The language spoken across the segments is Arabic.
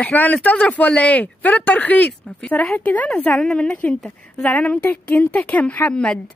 إحنا هنستظرف ولا إيه؟ فين الترخيص؟ مفيش صراحة كده أنا زعلانة منك أنت. زعلانة منك أنت كمحمد.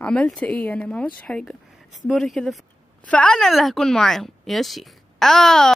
عملت إيه؟ أنا ما عملتش حاجة. اصبري كده. ف... فأنا اللي هكون معاهم. يا شيخ. آه.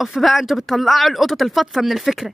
أوف بقى أنتوا بتطلعوا القطط الفطسه من الفكرة.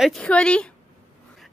ادخلي.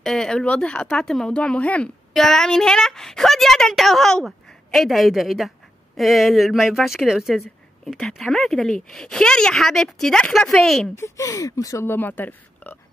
آه الواضح قطعت موضوع مهم. يا بقى من هنا؟ خد يد أنت وهو. إيه ده؟ إيه ده؟ إيه ده؟ إيه ما ينفعش كده يا أستاذة. انت بتعملها كده ليه؟ خير يا حبيبتي داخلة فين؟ ما شاء الله معترف.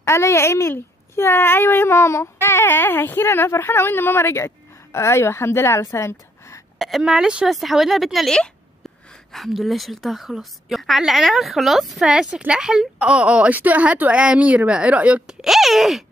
الا يا إيميلي. يا أيوه يا ماما. آه أخيرا أنا فرحانة وإن ماما رجعت. أيوه الحمد لله على سلامتها معلش بس حولنا بيتنا لإيه؟ الحمد لله شلتها خلاص. علقناها خلاص فشكلها حلو. آه آه اشتاق هاتوا يا أمير بقى إيه رأيك؟ إيه؟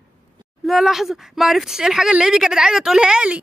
لا لحظة ما عرفتش إيه الحاجة اللي ايمي كانت عايزة تقولها لي.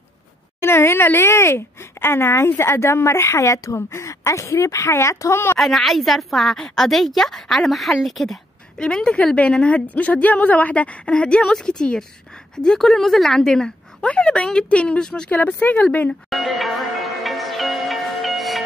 هنا هنا ليه؟ أنا عايزة أدمر حياتهم أخرب حياتهم وأنا عايزة أرفع قضية على محل كده. البنت غلبانه أنا هدي مش هديها موزة واحدة أنا هديها موز كتير. هديها كل الموز اللي عندنا. وإحنا نبقى نجيب تاني مش مشكلة بس هي غلبانة.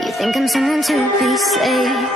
You think I'm someone to be saved,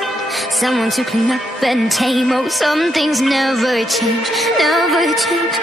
someone to clean up and tame. Oh, some things never change, never change.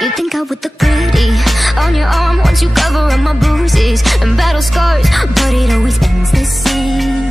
You think I would look pretty on your arm once you cover up my bruises and battle scars, but it always ends the same.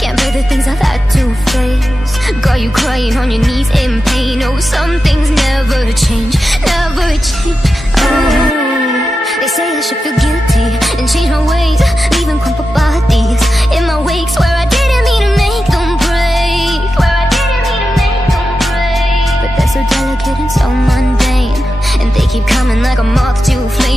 Can't bear the things I've had to face. Got you crying on your knees in pain. Oh, some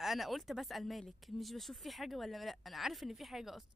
أنا قلت بسأل مالك مش بشوف في حاجة ولا لأ؟ أنا عارف إن في حاجة أصلا.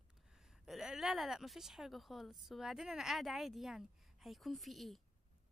لا لا لا مفيش حاجة خالص. وبعدين أنا قاعدة عادي يعني. هيكون في إيه؟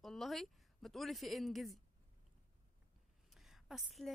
والله بتقولي في إيه إنجزي. أصل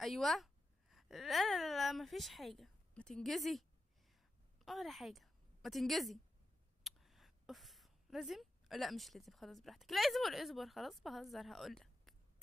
أيوه. لا لا لا, لا مفيش حاجة. ما تنجزي. ولا حاجة. ما تنجزي. أوف لازم لا مش لازم خلاص براحتك. لا اصبر اصبر خلاص بهزر هقولك.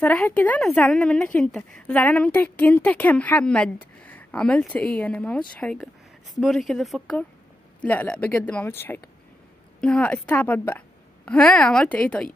صراحة كده أنا زعلانة منك أنت. زعلانة منك أنت كمحمد. عملت إيه؟ أنا ما عملتش حاجة. اصبري كده فكر. لا لا بجد ما عملتش حاجة. ها استعبط بقى. ها عملت إيه طيب؟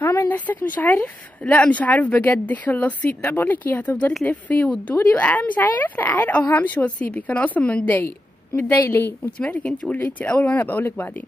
عامل نفسك مش عارف؟ لا مش عارف بجد. خلصي. لا بقولك إيه هتفضلي تلفي وتدوري. وأنا مش عارف لا عارف. آه همشي واسيبك أنا أصلا متضايق. متضايق ليه؟ وانت مالك أنت؟ قولي أنت الأول وأنا بقولك بعدين.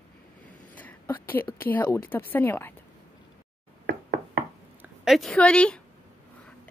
okay okay هقول. طب ثانية واحدة. ادخلي.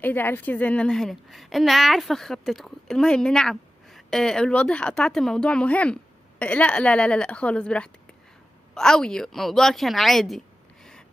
إيه ده عرفتي إزاي ان أنا هنا؟ ان عارفة خطتكم. المهم نعم. آه الواضح قطعت موضوع مهم. آه لا لا لا لا, لا خالص براحتك. قوي موضوع كان عادي.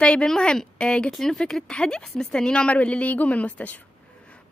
طيب المهم آه جت لنا فكرة تحدي بس مستنيين عمر والليلي يجوا من المستشفى.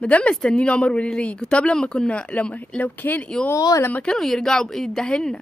مادام مستنيين عمر والليلي يجوا طب لما كنا لما لو كان يوه لما كانوا يرجعوا بايه دهلنا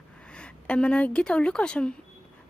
أما أنا جيت أقول لكم عشان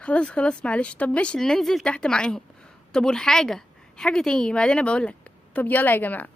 خلاص خلاص معلش. طب ماشي ننزل تحت معاهم. طب والحاجة؟ حاجة تاني بعدين بقول لك طب يلا يا جماعة.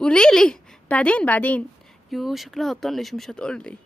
قولي لي بعدين بعدين. يو شكلها هتطنش مش هتقول لي.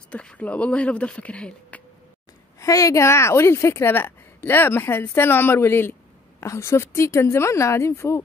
استغفر الله والله أنا افضل فاكرها لك. هيا يا جماعة قولي الفكرة بقى. لا ما إحنا نستنى عمر وليلي. أهو شفتي؟ كان زماننا قاعدين فوق.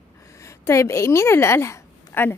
طيب مين اللي قالها؟ أنا.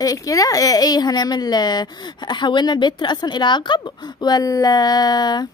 إيه كده؟ إيه, إيه هنعمل حولنا البيت أصلا إلى عقب ولا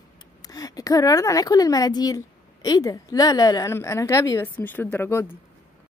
قررنا ناكل المناديل. إيه ده؟ لا لا لا أنا أنا غبي بس مش للدرجات دي.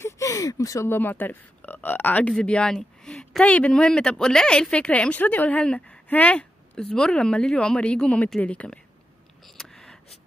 ما شاء الله معترف. اكذب يعني. طيب المهم طب قول لنا إيه الفكرة؟ إيه مش راضي يقولها لنا. ها؟ اصبر لما ليلي وعمر يجوا مامة ليلي كمان.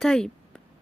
طيب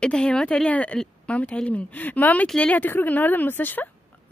إيه ده؟ هي مامة ليلي مامة علي مين؟ مامة ليلي هتخرج النهارده من المستشفى؟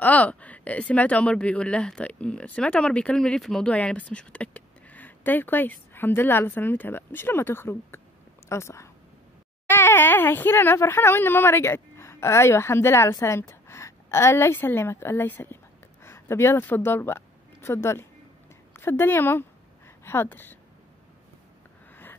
آه سمعت عمر بيقول لها. طيب سمعت عمر بيكلم ليلي في الموضوع يعني بس مش متأكد. طيب كويس. الحمد لله على سلامتها بقى. مش لما تخرج. آه صح. آه أخيرا أنا فرحانه وان ماما رجعت. أيوه الحمد لله على سلامتها. الله يسلمك الله يسلمك. طب يلا اتفضلوا بقى. اتفضلي. اتفضلي يا ماما. حاضر.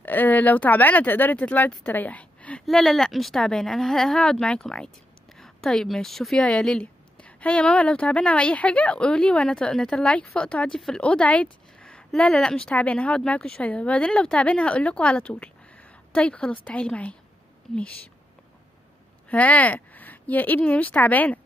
أه لو تعبانة تقدري تطلعي تستريحي. لا لا لا مش تعبانة. أنا هقعد معاكم عادي. طيب ماشي. شوفيها يا ليلي. هيا يا ماما لو تعبانة أو أي حاجة قولي وأنا نطلعك فوق تقعدي في الأوضة عادي. لا لا لا مش تعبانة. هقعد معاكم شوية. وبعدين لو تعبانة هقول لكم على طول. طيب خلاص تعالي معايا. ماشي. ها يا ابني مش تعبانة.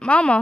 ماما.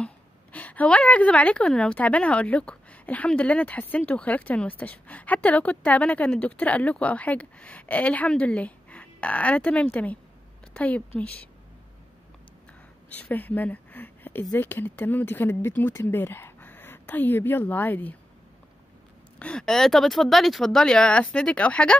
هو أنا هكذب عليكم أنا لو تعبانة هقول لكم. الحمد لله أنا اتحسنت وخرجت من المستشفى. حتى لو كنت تعبانة كان الدكتور قال لكم أو حاجة. آه، الحمد لله. آه، أنا تمام تمام. طيب ماشي. مش فاهم أنا. إزاي كانت تمام؟ دي كانت بتموت امبارح. طيب يلا عادي. آه، طب اتفضلي اتفضلي أسندك أو حاجة؟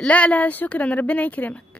لا لا شكرا ربنا يكرمك.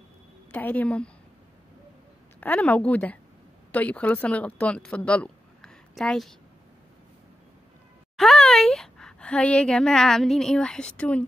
تعالي يا ماما. أنا موجودة. طيب خلاص أنا غلطان اتفضلوا. تعالي. هاي. هاي يا جماعة عاملين إيه؟ وحشتوني.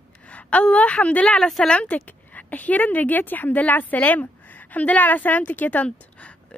الله الحمد لله على سلامتك. أخيرا رجعتي الحمد لله على السلامة. الحمد لله على سلامتك يا طنط.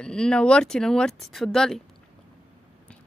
نورتي نورتي اتفضلي.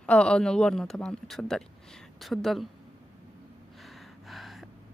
آه آه نورنا طبعا. اتفضلي اتفضلوا.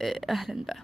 آه، أهلا بقى.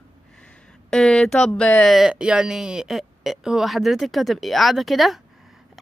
آه، طب آه، يعني هو حضرتك هتبقي قاعدة كده؟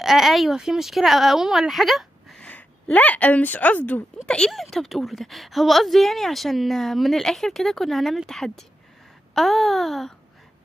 آه، أيوه في مشكلة أقوم ولا حاجة؟ لا مش قصده. أنت إيه اللي أنت بتقوله ده؟ هو قصده يعني عشان من الآخر كده كنا هنعمل تحدي. آه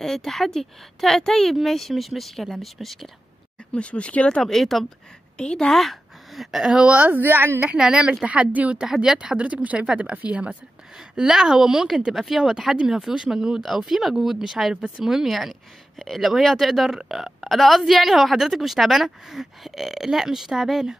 آه، تحدي. طيب ماشي مش مشكلة مش مشكلة. مش مشكلة. طب إيه؟ طب إيه ده؟ هو قصدي يعني إن إحنا هنعمل تحدي والتحديات حضرتك مش هينفع تبقى فيها مثلا. لا هو ممكن تبقى فيها هو تحدي ما فيهوش مجهود أو في مجهود مش عارف بس المهم يعني لو هي هتقدر أنا قصدي يعني هو حضرتك مش تعبانة؟ لا مش تعبانة.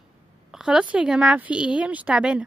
خلاص يا جماعة في إيه؟ هي مش تعبانة.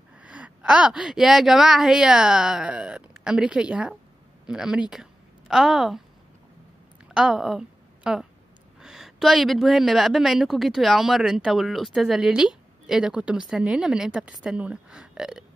آه يا جماعة هي أمريكية ها؟ من أمريكا. آه. آه آه آه. طيب المهم بقى بما انكم جيتوا يا عمر أنت والأستاذة ليلي إيه ده كنتوا مستنينا من إمتى بتستنونا؟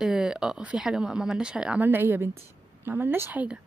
آه آه في حاجة ما عملناش حاجة. عملنا إيه يا بنتي؟ ما عملناش حاجة.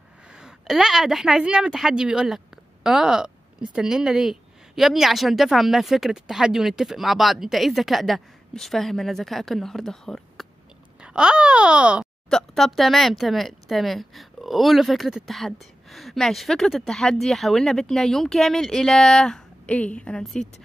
لا ده إحنا عايزين نعمل تحدي بيقول لك آه مستنينا ليه؟ يا ابني عشان تفهم ما فكرة التحدي ونتفق مع بعض. انت إيه الذكاء ده؟ مش فاهم أنا ذكائك النهارده خارق. آه طب تمام تمام تمام. قولوا فكرة التحدي. ماشي فكرة التحدي حولنا بيتنا يوم كامل إلى إيه؟ أنا نسيت.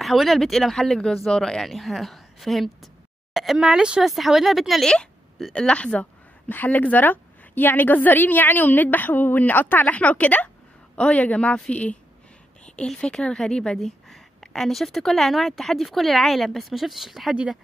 حولنا البيت إلى محل الجزارة يعني. فهمت. معلش بس حولنا بيتنا لإيه؟ لحظة. محل جزاره يعني جزارين يعني وبنذبح ونقطع لحمة وكده؟ آه يا جماعة في إيه؟ إيه الفكرة الغريبة دي؟ أنا شفت كل أنواع التحدي في كل العالم بس ما شفتش التحدي ده.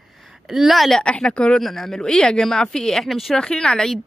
لا لا إحنا قررنا نعمله. إيه يا جماعة؟ في إيه؟ إحنا مش داخلين على العيد.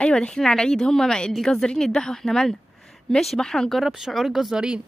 أيوه داخلين على العيد. هما ما- الجزارين يذبحوا إحنا مالنا. ماشي ما إحنا نجرب شعور الجزارين.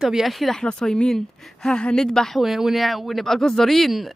طب يا أخي ده إحنا صايمين. ها هنذبح ون- ون- ونبقى جزارين.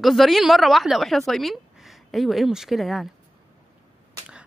جزارين مرة واحدة وإحنا صايمين؟ أيوه إيه المشكلة يعني؟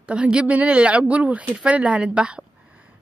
طب هنجيب منين العجول والخرفان اللي هنذبحهم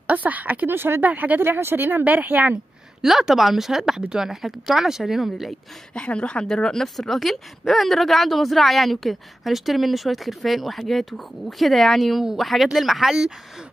آه صح أكيد مش هنذبح الحاجات اللي إحنا شارينها امبارح يعني. لا طبعا مش هنذبح بتوعنا إحنا بتوعنا شارينهم للعيد. إحنا نروح عند الر... نفس الراجل بما إن الراجل عنده مزرعة يعني وكده. هنشتري منه شوية خرفان وحاجات وك- وكده يعني وحاجات للمحل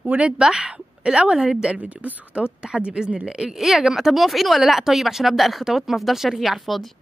ونذبح. الأول هنبدأ الفيديو. بصوا خطوات التحدي بإذن الله. إيه يا جماعة؟ طب موافقين ولا لأ؟ طيب عشان أبدأ الخطوات ما أفضلش أرغي على الفاضي.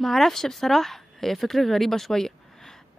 ما أعرفش بصراحة هي فكرة غريبة شوية.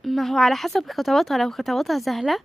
ما هو على حسب خطواتها لو خطواتها سهلة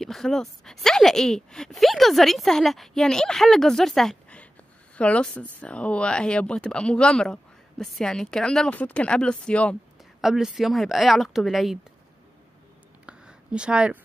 يبقى خلاص. سهلة إيه؟ في جزارين سهلة يعني إيه محل جزار سهل؟ خلاص هو هي هتبقى مغامرة. بس يعني الكلام ده المفروض كان قبل الصيام. قبل الصيام هيبقى إيه علاقته بالعيد؟ مش عارف.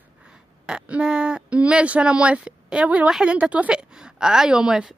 ما ماشي أنا موافق. يا اول واحد أنت توافق؟ أيوه موافق.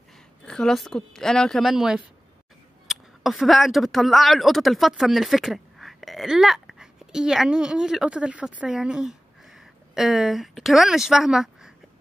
خلاص كنت أنا كمان موافق. أوف بقى أنتوا بتطلعوا القطط الفطسه من الفكرة. لا يعني إيه القطط الفطسه يعني إيه؟ آه كمان مش فاهمة.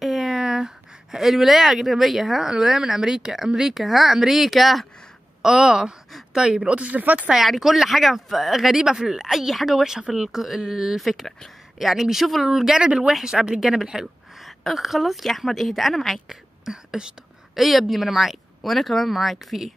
آه الولاية اجنبيه ها؟ الولاية من أمريكا. أمريكا ها؟ أمريكا. آه طيب القطط الفطسه يعني كل حاجة غريبة في ال- أي حاجة وحشة في الفكرة. يعني بيشوفوا الجانب الوحش قبل الجانب الحلو. آه، خلاص يا أحمد اهدى. أنا معاك. قشطة. إيه يا ابني؟ ما أنا معاك. وأنا كمان معاك. في إيه؟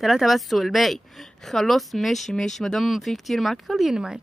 ثلاثة بس والباقي. خلاص ماشي ماشي. مادام في كتير معاك خليني معاك.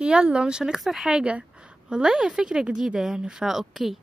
يلا مش هنخسر حاجة. والله هي فكرة جديدة يعني فا أوكي.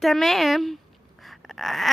تمام.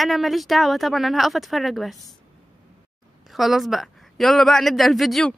أنا ماليش دعوة طبعا أنا هقف أتفرج بس. خلاص بقى. يلا بقى نبدأ الفيديو.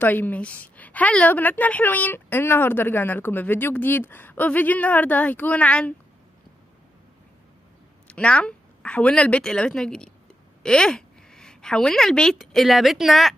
طيب ماشي. هلو بناتنا الحلوين. النهاردة رجعنا لكم بفيديو جديد وفيديو النهاردة هيكون عن نعم حولنا البيت إلى بيتنا الجديد. إيه؟ حولنا البيت إلى بيتنا.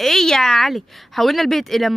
إيه يا علي؟ حولنا البيت إلى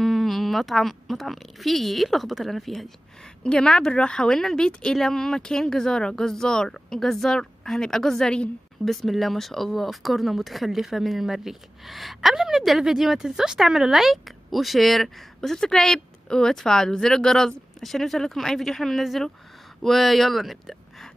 مطعم مطعم. إيه في إيه؟ اللخبطة اللي أنا فيها دي؟ جماعة بالراحة حولنا البيت إلى مكان جزارة. جزار جزار. هنبقى جزارين. بسم الله ما شاء الله أفكارنا متخلفة من المريخ. قبل ما نبدأ الفيديو ما تنسوش تعملوا like و share و subscribe وتفعلوا زر الجرس عشان يوصل لكم أي فيديو إحنا بننزله. ويلا نبدأ.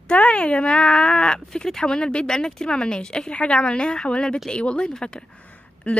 طبعا يا جماعة فكرة حولنا البيت بقالنا كتير ما عملناش. آخر حاجة عملناها حولنا البيت لإيه؟ والله ما فاكرة. ل...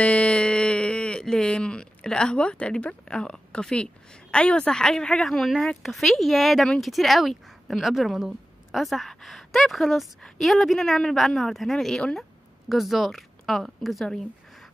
ل... لقهوة تقريبا. آه كافيه. أيوه صح آخر حاجة حولناها كافيه. يا ده من كتير قوي. ده من قبل رمضان. آه صح. طيب خلاص يلا بينا نعمل بقى النهارده. هنعمل إيه قلنا؟ جزار. آه جزارين.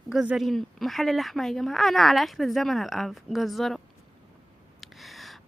جزارين. محل لحمة يا جماعة. أنا على آخر الزمن هبقى جزارة.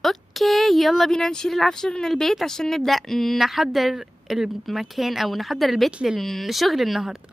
أوكي يلا بينا نشيل العفش من البيت عشان نبدأ نحضر المكان أو نحضر البيت للشغل النهارده.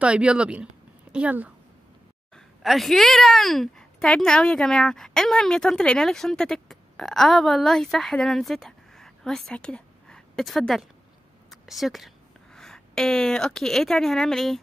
طيب يلا بينا. يلا. أخيرا! تعبنا قوي يا جماعة. المهم يا طنط لقينا لك شنطتك. آه والله صح ده أنا نسيتها. وسع كده. اتفضلي. شكرا. إيه okay. إيه تاني؟ هنعمل إيه؟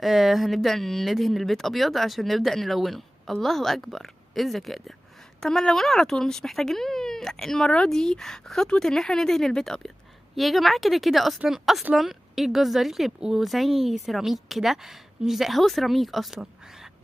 آه هنبدأ ندهن البيت أبيض عشان نبدأ نلونه. الله أكبر. إيه الذكاء ده؟ طب ما نلونه على طول مش محتاجين المرة دي خطوة إن إحنا ندهن البيت أبيض. يا جماعة كده كده أصلا أصلا الجزارين بيبقوا زي سيراميك كده مش زي هو سيراميك أصلا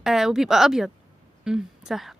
آه وبيبقى أبيض. امم صح.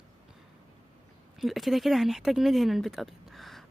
يبقى كده كده هنحتاج ندهن البيت أبيض.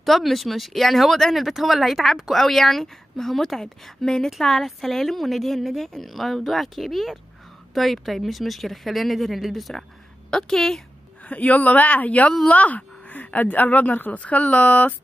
طب مش مش يعني هو دهن البيت هو اللي هيتعبكوا قوي يعني؟ ما هو متعب. ما نطلع على السلالم وندهن ندهن. موضوع كبير. طيب طيب مش مشكلة خلينا ندهن البيت بسرعة. أوكي. يلا بقى يلا. قربنا نخلص خلصت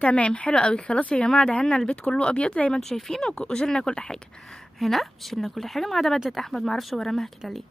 تمام. حلو قوي. خلاص يا جماعة دهنا البيت كله أبيض زي ما أنتم شايفين وشلنا كل حاجة. هنا شلنا كل حاجة ما عدا بدلة أحمد معرفش هو رماها كده ليه.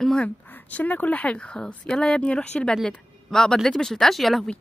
المهم شلنا كل حاجة. خلاص. يلا يا ابني روح شيل بدلتك. بدلتي ما شلتهاش؟ يا لهوي.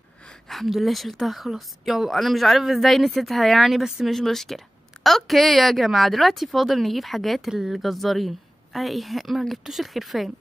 الحمد لله شلتها. خلاص. يلا أنا مش عارف إزاي نسيتها يعني بس مش مشكلة. okay يا جماعة دلوقتي فاضل نجيب حاجات الجزارين. أي ما جبتوش الخرفان.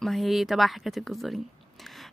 ما هي تبع حاجات الجزارين.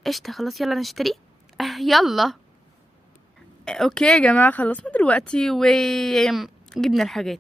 قشطة. خلاص يلا نشتري. أه، يلا. okay يا جماعة خلصنا دلوقتي وجبنا الحاجات.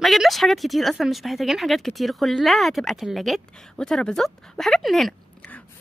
ما جبناش حاجات كتير أصلا مش محتاجين حاجات كتير كلها هتبقى تلاجات وترابيزات وحاجات من هنا.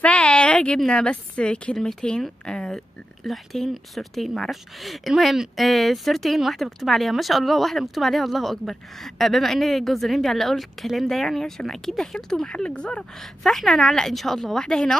فجبنا بس كلمتين آه لوحتين صورتين معرفش. المهم آه صورتين واحدة مكتوب عليها ما شاء الله واحدة مكتوب عليها الله أكبر. آه بما إن الجزارين بيعلقوا الكلام ده يعني عشان أكيد دخلتوا محل جزارة. فإحنا هنعلق إن شاء الله واحدة هنا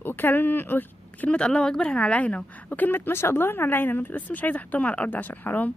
وكلم كلمة الله أكبر هنعلقها هنا وكلمة ما شاء الله هنعلقها هنا بس مش عايزة أحطهم على الأرض عشان حرام.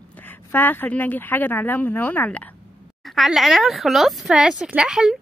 فخلينا نجيب حاجة نعلقهم هنا ونعلقها. علقناها خلاص فشكلها حلو.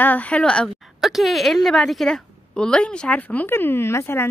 آه حلو قوي أوكي إيه اللي بعد كده؟ والله مش عارفة. ممكن مثلا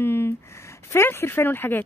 فين الخرفان والحاجات؟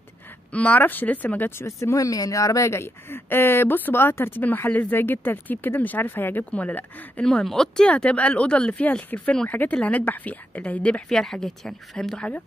ما أعرفش لسه ما جاتش بس المهم يعني العربية جاية. أه بصوا بقى ترتيب المحل إزاي جبت ترتيب كده مش عارف هيعجبكم ولا لأ. المهم أوضتي هتبقى الأوضة اللي فيها الخرفان والحاجات اللي هنذبح فيها اللي هيدبح فيها الحاجات يعني. فهمتوا حاجة؟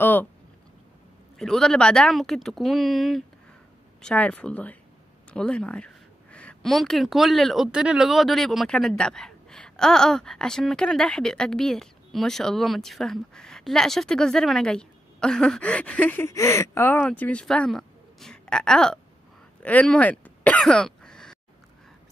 آه الأوضة اللي بعدها ممكن تكون مش عارف والله والله ما عارف. ممكن كل الأوضتين اللي جوه دول يبقوا مكان الذبح. آه آه عشان مكان الذبح بيبقى كبير. ما شاء الله ما انت فاهمة. لا شفت جزار وأنا جاية. آه انت مش فاهمة. آه المهم.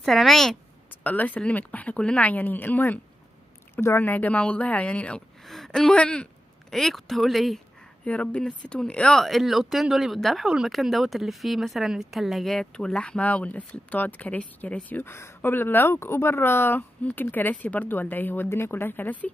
سلامات. الله يسلمك ما إحنا كلنا عيانين. المهم. ادعوا لنا يا جماعة والله عيانين قوي المهم إيه كنت هقول إيه؟ يا ربي نسيتوني. آه الأوضتين دول يبقوا الذبح والمكان دوت اللي فيه مثلا الثلاجات واللحمة والناس اللي بتقعد كراسي كراسي وبلا بلا وبره ممكن كراسي برضو ولا إيه؟ هو الدنيا كلها كراسي؟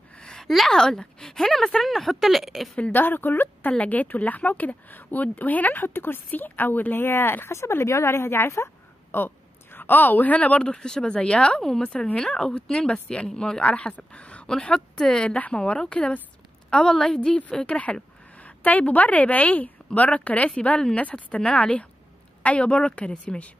لا هقولك. هنا مثلا نحط في الظهر كله الثلاجات واللحمة وكده. وهنا نحط كرسي أو اللي هي الخشبة اللي بيقعدوا عليها دي عارفة؟ آه. آه وهنا برضو الخشبة زيها ومثلا هنا أو اتنين بس يعني على حسب. ونحط اللحمة ورا وكده بس. آه والله دي فكرة حلوة. طيب وبره يبقى إيه؟ بره الكراسي بقى اللي الناس هتستنانا عليها. أيوه بره الكراسي ماشي.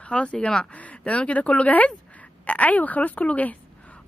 خلاص يا جماعة تمام كده كله جاهز؟ أيوه خلاص كله جاهز.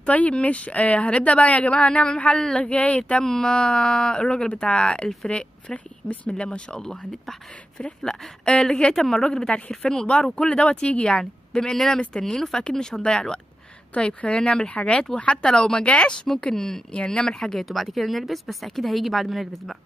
طيب مش آه هنبدأ بقى يا جماعة نعمل محل لغاية اما الراجل بتاع الفراخ فراخ إيه؟ بسم الله ما شاء الله هنذبح فراخ؟ لا. آه لغاية اما الراجل بتاع الخرفان والبقر وكل دوت يجي يعني بما إننا مستنينه فأكيد مش هنضيع الوقت. طيب خلينا نعمل حاجات وحتى لو ما جاش ممكن يعني نعمل حاجات وبعد كده نلبس بس أكيد هيجي بعد ما نلبس بقى.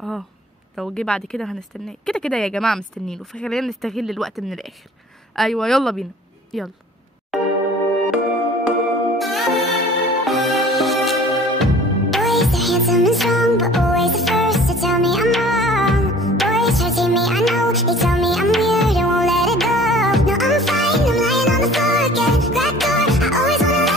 آه لو جه بعد كده هنستناه. كده كده يا جماعة مستنينه فخلينا نستغل الوقت من الآخر. أيوه يلا بينا. يلا.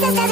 Gracias,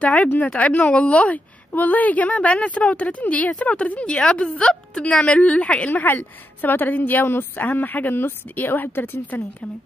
تعبنا تعبنا والله. والله يا جماعة بقالنا 37 دقيقة 37 دقيقة بالظبط بنعمل المحل. 37 دقيقة ونص أهم حاجة النص دقيقة 31 ثانية كمان.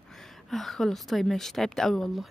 آه خلاص طيب ماشي تعبت قوي والله.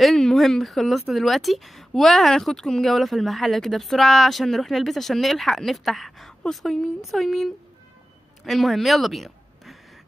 المهم خلصنا دلوقتي وهناخدكم جولة في المحل كده بسرعة عشان نروح نلبس عشان نلحق نفتح. وصايمين صايمين. المهم يلا بينا.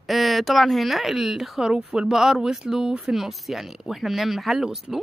آه طبعا هنا الخروف والبقر وصلوا في النص يعني وإحنا بنعمل محل وصلوا.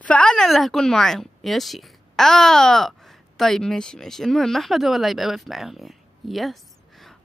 فأنا اللي هكون معاهم. يا شيخ. آه. طيب ماشي ماشي. المهم أحمد هو اللي هيبقى واقف معاهم يعني. يس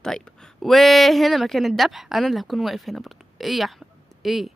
طيب وهنا مكان الذبح أنا اللي هكون واقف هنا برضو. إيه يا أحمد؟ إيه؟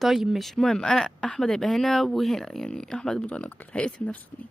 طيب ماشي. المهم أنا أحمد هيبقى هنا وهنا يعني. أحمد متنكر هيقسم نفسه اتنين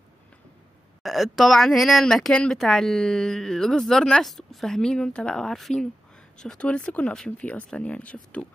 طبعا هنا المكان بتاع الجزار نفسه. فاهمينه أنت بقى وعارفينه. شفتوه؟ لسه كنا واقفين فيه أصلا يعني. شفتوه.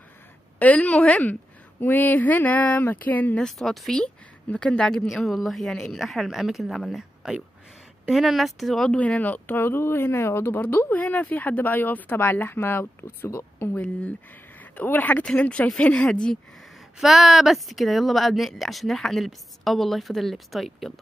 المهم وهنا مكان ناس تقعد فيه. المكان ده عجبني قوي والله يعني من أحلى الأماكن اللي عملناها. أيوه. هنا الناس تقعد وهنا تقعدوا وهنا يقعدوا برضو وهنا في حد بقى يقف تبع اللحمة والسجق وال والحاجات اللي أنتوا شايفينها دي. فبس كده يلا بقى بن... عشان نلحق نلبس. آه والله فاضل اللبس. طيب يلا.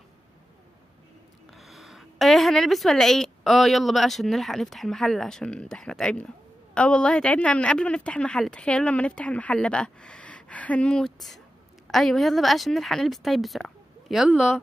إيه هنلبس ولا إيه؟ آه يلا بقى عشان نلحق نفتح المحل عشان ده إحنا تعبنا. آه والله تعبنا من قبل ما نفتح المحل. تخيلوا لما نفتح المحل بقى. هنموت. أيوه يلا بقى عشان نلحق نلبس طيب بسرعة. يلا.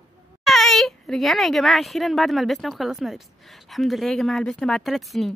هاي! رجعنا يا جماعة أخيرا بعد ما لبسنا وخلصنا لبس. الحمد لله يا جماعة لبسنا بعد ثلاث سنين.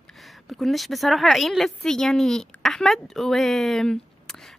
ما كناش بصراحة لاقيين لبس يعني أحمد و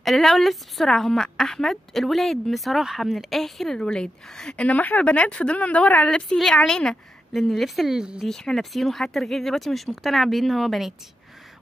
لقوا اللبس بسرعة. هما أحمد الولاد بصراحة من الآخر الولاد. إنما إحنا البنات فضلنا ندور على لبس يليق علينا. لأن اللبس اللي إحنا لابسينه حتى لغاية دلوقتي مش مقتنع بيه إن هو بناتي.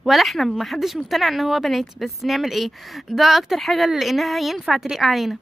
ولا إحنا ما حدش مقتنع إن هو بناتي. بس نعمل إيه؟ ده أكتر حاجة اللي لقيناها ينفع تليق علينا.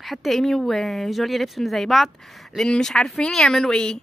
حتى إيمي وجوليا لبسوا زي بعض لأن مش عارفين يعملوا إيه.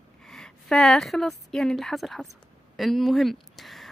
فخلاص يعني اللي حصل حصل. المهم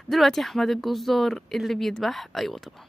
دلوقتي أحمد الجزار اللي بيذبح أيوه طبعا.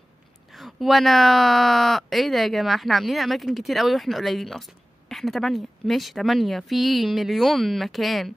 وأنا إيه ده يا جماعة؟ إحنا عاملين أماكن كتير قوي وإحنا قليلين أصلا. إحنا تمانية. ماشي تمانية. في مليون مكان.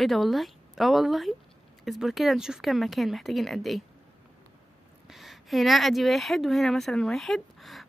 إيه ده والله؟ آه والله. اصبر كده نشوف كام مكان. محتاجين قد إيه؟ هنا أدي واحد وهنا مثلا واحد.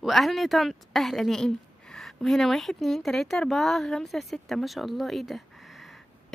واهلا يا طنط. أهلا يا إيمي. وهنا واحد اتنين تلاتة أربعة خمسة ستة ما شاء الله. إيه ده؟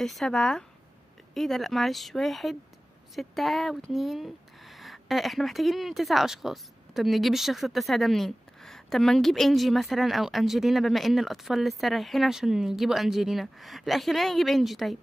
سبعة. إيه ده؟ لا معلش. واحد ستة واتنين. آه إحنا محتاجين تسع أشخاص. طب نجيب الشخص التاسع ده منين؟ طب ما نجيب انجي مثلا أو أنجلينا بما إن الأطفال لسه رايحين عشان يجيبوا أنجلينا. لا خلينا نجيب انجي. طيب.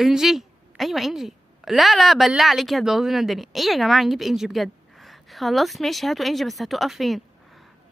انجي؟ أيوه انجي. لا لا بالله عليكي هتبوظينا الدنيا. إيه يا جماعة نجيب انجي بجد. خلاص ماشي. هاتوا انجي بس هتقف فين؟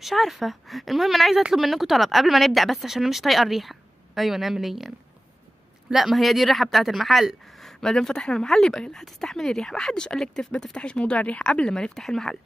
مش عارفة. المهم أنا عايزة أطلب منكم طلب قبل ما نبدأ بس عشان أنا مش طايقة الريحة. أيوه نعمل إيه يعني؟ لا ما هي دي الريحة بتاعة المحل. ما دام فتحنا المحل يبقى هتستحملي الريحة. ما حدش قال لك تف... ما تفتحيش موضوع الريحة قبل ما نفتح المحل.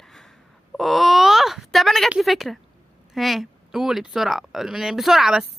أوه! طب أنا جات لي فكرة. ها قولي بسرعة. بسرعة بس.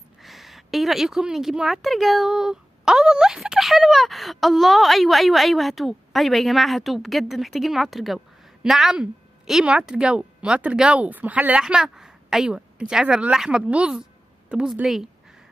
إيه رأيكم نجيب معطر جو؟ آه والله فكرة حلوة. الله أيوه أيوه أيوه هاتوه. أيوه يا جماعة هاتوه. بجد محتاجين معطر جو. نعم. إيه معطر جو؟ معطر جو في محل لحمة؟ أيوه. انت عايزة اللحمة تبوظ؟ تبوظ ليه؟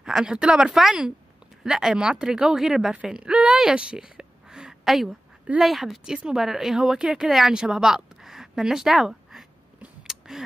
هنحط لها برفان؟ لا معطر الجو غير البرفان. لا يا شيخ. أيوه. لا يا حبيبتي اسمه بر... هو كده كده يعني شبه بعض. ملناش دعوة.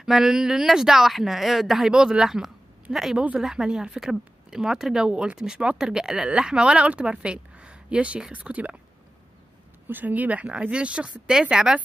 ما لناش دعوة إحنا. ده هيبوظ اللحمة. لا يبوظ اللحمة ليه؟ على فكرة معطر جو قلت مش معطر. لحمة ولا قلت برفان. يا شيخ اسكتي بقى. مش هنجيب إحنا. عايزين الشخص التاسع بس.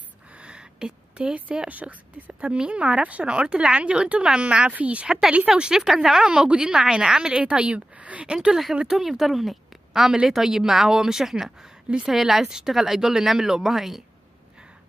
التاسع الشخص التاسع. طب مين؟ معرفش أنا قلت اللي عندي وأنتوا ما فيش. حتى ليسا وشريف كان زمانهم موجودين معانا. أعمل إيه طيب؟ أنتوا اللي خليتهم يفضلوا هناك. أعمل إيه طيب؟ ما هو مش إحنا. ليسا هي اللي عايزة تشتغل ايدول نعمل لامها إيه؟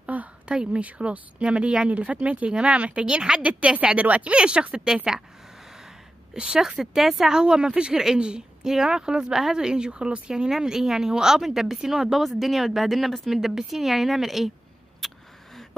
آه طيب ماشي خلاص. نعمل إيه يعني؟ اللي فات مات يا جماعة محتاجين حد التاسع دلوقتي. مين الشخص التاسع؟ الشخص التاسع هو ما فيش غير إنجي. يا جماعة خلاص بقى هاتوا إنجي وخلاص. يعني نعمل إيه يعني؟ هو آه متدبسين وهتبوظ الدنيا وتبهدلنا بس متدبسين يعني نعمل إيه؟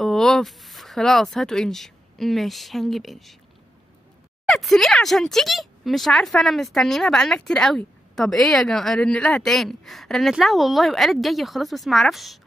أوف خلاص هاتوا إنجي. ماشي هنجيب إنجي. ثلاث سنين عشان تيجي؟ مش عارفة أنا مستنينها بقالنا كتير قوي. طب إيه يا جماعة؟ رن لها تاني. رنت لها والله وقالت جاية خلاص بس معرفش.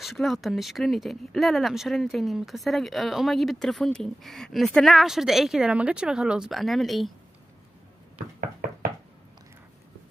شكلها هتطنش رن تاني. لا لا لا مش هرن تاني مكسرة أقوم أجيب التليفون تاني. نستناها عشر دقايق كده لو ما بقى خلاص بقى. نعمل إيه؟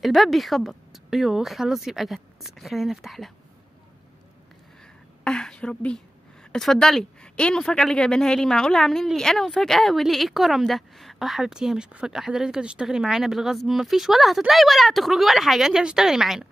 الباب بيخبط. يوه خلاص يبقى جت. خلينا نفتح لها. أه يا ربي. اتفضلي. إيه المفاجأة اللي جايبينها لي؟ معقولة عاملين لي أنا مفاجأة؟ وليه؟ إيه الكرم ده؟ آه حبيبتي هي مش مفاجأة. حضرتك هتشتغلي معانا بالغصب؟ مفيش ولا هتطلعي ولا هتخرجي ولا حاجة. انت هتشتغلي معانا.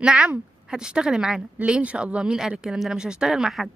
نعم هتشتغلي معانا. ليه ان شاء الله؟ مين قال الكلام ده؟ أنا مش هشتغل مع حد.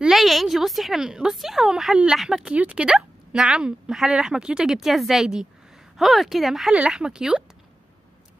لا يا انجي بصي إحنا بصي هو محل لحمة cute كده؟ نعم محل لحمة cute. جبتيها إزاي دي؟ هو كده محل لحمة cute.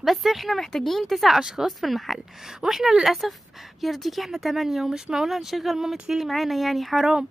بس إحنا محتاجين تسع أشخاص في المحل. وإحنا للأسف يرضيكي إحنا تمانية ومش معقولة نشغل مامة ليلي معانا يعني؟ حرام.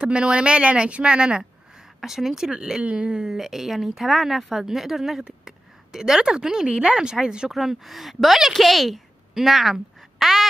طب من وأنا مالي؟ أنا اشمعنى أنا؟ عشان انتي ال... ال... يعني تبعنا فنقدر ناخدك. تقدروا تاخدوني ليه؟ لا أنا مش عايزة شكرا. بقولك إيه؟ نعم.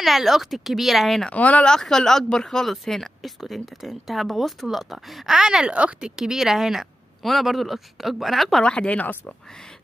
أنا الأخت الكبيرة هنا وأنا الأخ الأكبر خالص هنا. اسكت انت انت بوظت اللقطة. أنا الأخت الكبيرة هنا. وأنا برضو أكبر أنا أكبر واحد هنا أصلا.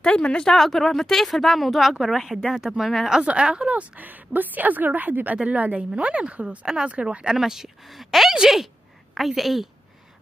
طيب ملناش دعوة أكبر واحد. ما تقفل بقى موضوع أكبر واحد ده. طب ما أنا أصغر... آه خلاص. بصي أصغر واحد بيبقى دلوع دايما. وأنا خلاص أنا أصغر واحد. أنا ماشية. إنجي! عايزة إيه؟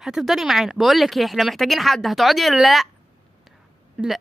هتفضلي معانا. بقول لك إيه إحنا محتاجين حد. هتقعدي ولا لأ؟ لأ.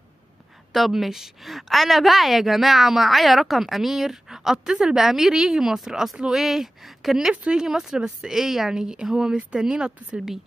طب ماشي. أنا بقى يا جماعة معايا رقم أمير. أتصل بأمير يجي مصر. أصله إيه؟ كان نفسه يجي مصر بس إيه يعني هو مستنينا أتصل بيه.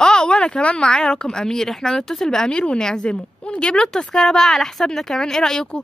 آه وأنا كمان معايا رقم أمير. إحنا نتصل بأمير ونعزمه. ونجيب له التذكرة بقى على حسابنا كمان. إيه رايكم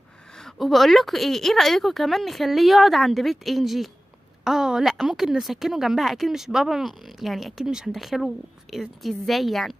وبقول لكم إيه؟ إيه رايكم كمان نخليه يقعد عند بيت إنجي؟ آه لأ ممكن نسكنه جنبها. أكيد مش بابا يعني أكيد مش هندخله إزاي يعني؟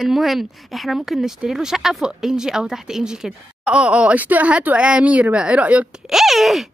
المهم إحنا ممكن نشتري له شقة فوق إنجي أو تحت إنجي كده. آه آه اشت- هاتوا يا أمير بقى إيه رأيك؟ إيه؟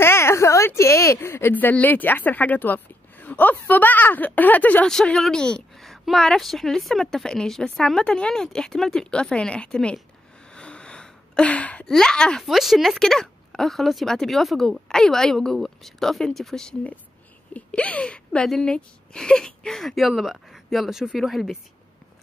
ها قلتي إيه؟ اتزليتي أحسن حاجة توفي أوف بقى هتش- هتشغلوني إيه؟ ما أعرفش إحنا لسه ما اتفقناش. بس عامة يعني احتمال تبقي واقفة هنا احتمال. لأ في وش الناس كده؟ آه خلاص يبقى هتبقي واقفة جوه. أيوه أيوه جوه. مش هتقفي انت في وش الناس. بهدلناكي يلا بقى. يلا شوفي روحي البسي.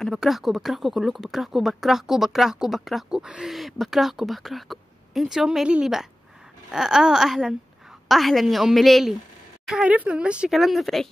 أنا بكرهكم بكرهكم كلكم بكرهكم بكرهكم بكرهكم بكرهكم بكرهكم بكرهكم انت أم ليلي بقى. آه آه، أهلا. أهلا يا أم ليلي. عرفنا نمشي كلامنا في الآخر.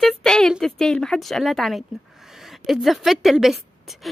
تستاهل تستاهل. محدش قال لها تعانيتنا اتزفت لبست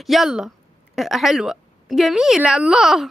يلا. آه، حلوة. جميلة الله.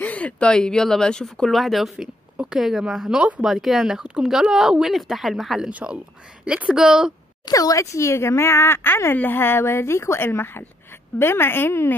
طيب يلا بقى شوفوا كل واحد يقف فين okay يا جماعة هنقف وبعد كده ناخدكم جولة ونفتح المحل إن شاء الله. let's go دلوقتي يا جماعة أنا اللي هوريكم المحل. بما إن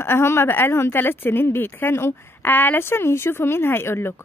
هما بقالهم ثلاث سنين بيتخانقوا علشان يشوفوا مين هيقول لكم.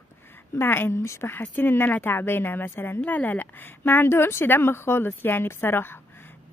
مع إن مش بحسين إن أنا تعبانة مثلا لا لا لا. ما عندهمش دم خالص يعني بصراحة.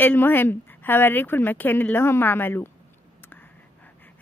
المهم هوريكم المكان اللي هم عملوه.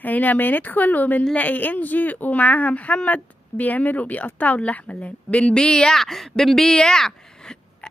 هنا بندخل وبنلاقي انجي ومعاها محمد بيعملوا بيقطعوا اللحمة اللي بنبيع بنبيع.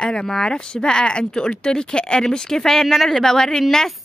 أنا ما أعرفش بقى أنتوا قلتوا لي ك... أنا مش كفاية إن أنا اللي بوري الناس.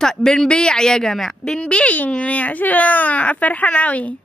طيب بنبيع يا جماعة. بنبيع فرحان قوي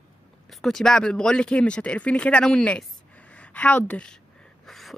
اسكتي بقى بقول لك إيه مش هتقرفيني كده أنا والناس. حاضر.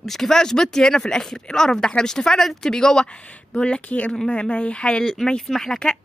مش كفاية شبطتي هنا في الآخر. إيه القرف ده؟ إحنا مش اتفقنا تبقي جوه. بقول لك إيه ما ما. ما يسمح لك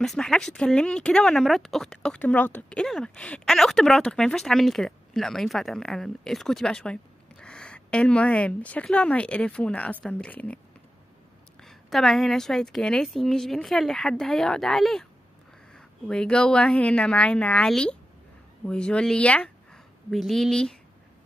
ما اسمحلكش تكلمني كده وأنا مرات اخت اخت مراتك. إيه اللي أنا بك... أنا اخت مراتك ما ينفعش تعملني كده. لا ما ينفع تعمل أنا اسكتي بقى شوية. المهم شكلهم هيقرفونا أصلا بالخناق. طبعا هنا شوية كراسي مش بنخلي حد هيقعد عليها وجوه هنا معانا علي وجوليا وليلي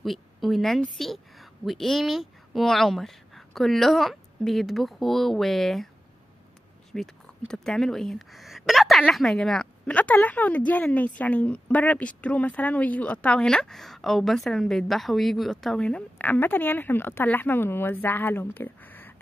و... ونانسي وإيمي وعمر. كلهم بيطبخوا و أنتوا بتعملوا إيه هنا؟ بنقطع اللحمة يا جماعة بنقطع اللحمة ونديها للناس يعني بره بيشتروا مثلا ويجوا يقطعوا هنا أو مثلا بيذبحوا ويجوا يقطعوا هنا. عامة يعني إحنا بنقطع اللحمة ونوزعها لهم كده.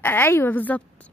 أيوه بالظبط.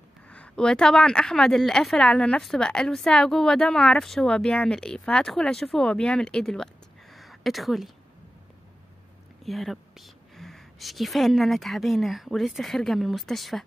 وطبعا أحمد اللي قافل على نفسه بقاله ساعة جوه ده ما أعرفش هو بيعمل إيه. فهدخل أشوفه هو بيعمل إيه دلوقتي. ادخلي. يا ربي. مش كفاية إن أنا تعبانة ولسه خارجة من المستشفى.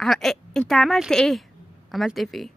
ع... إيه؟ أنت عملت إيه؟ عملت إيه في إيه؟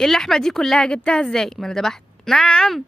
إيه اللحمة دي كلها جبتها إزاي؟ ما أنا ذبحت. نعم!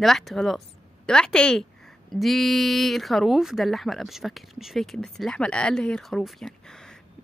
ذبحت خلاص. ذبحت إيه؟ دي الخروف. ده اللحمة الأقل مش فاكر مش فاكر بس اللحمة الأقل هي الخروف يعني.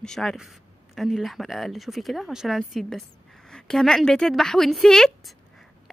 مش عارف أنهي اللحمة الأقل. شوفي كده عشان أنا نسيت بس. كمان بتذبح ونسيت؟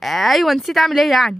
أيوه نسيت أعمل إيه يعني؟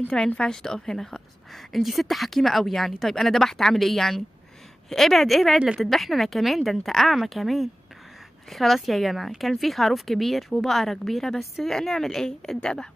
أنت ما ينفعش تقف هنا خالص. انت ست حكيمة قوي يعني. طيب أنا ذبحت أعمل إيه يعني؟ ابعد ابعد لا تذبحنا أنا كمان. ده أنت أعمى كمان. خلاص يا جماعة كان في خروف كبير وبقرة كبيرة بس نعمل إيه؟ اتذبحوا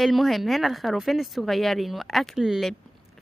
المهم هنا الخروفين الصغيرين وأكل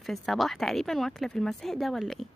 في الصباح تقريبا واكله في المساء ده ولا إيه؟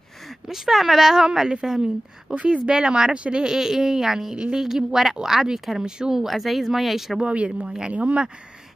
مش فاهمة بقى هم اللي فاهمين. وفي زبالة ما أعرفش ليه إيه إيه يعني ليه يجيبوا ورق وقعدوا يكرمشوه وأزايز مية يشربوها ويرموها؟ يعني هم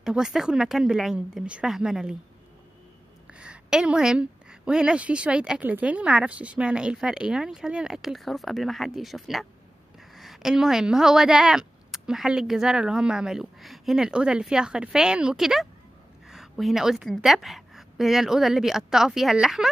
وسخوا المكان بالعند مش فاهمة أنا ليه. المهم وهنا في شوية أكل تاني ما أعرفش إشمعنى إيه الفرق يعني. خلينا نأكل الخروف قبل ما حد يشوفنا. المهم هو ده محل الجزارة اللي هم عملوه. هنا الأوضة اللي فيها خرفان وكده وهنا أوضة الذبح وهنا الأوضة اللي بيقطعوا فيها اللحمة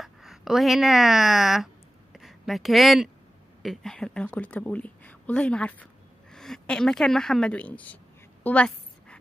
وهنا مكان إحنا أنا كنت بقول إيه؟ والله ما عارفة. إيه، مكان محمد وإنجي. وبس.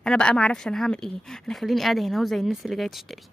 أنا بقى ما أعرفش أنا هعمل إيه. أنا خليني قاعدة هنا وزي الناس اللي جاية تشتري.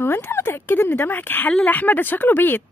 هو أنت متاكد إن ده محل لحمة؟ ده شكله بيت.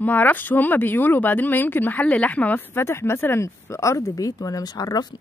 ما أعرفش هما بيقولوا بعدين ما يمكن محل لحمة فاتح مثلا في أرض بيت وأنا مش عرفني.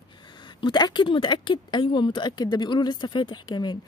متأكد متأكد. أيوه متأكد. ده بيقولوا لسه فاتح كمان.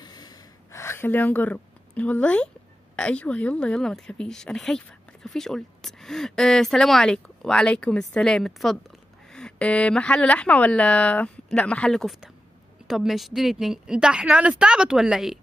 خلينا نجرب. والله؟ أيوه يلا يلا ما تخافيش. أنا خايفة. ما تخافيش قلت. أه عليكم. وعليكم السلام. اتفضل. أه محل لحمة ولا؟ لا محل كفتة. طب ماشي اديني اتنين. انت إحنا هنستعبط ولا إيه؟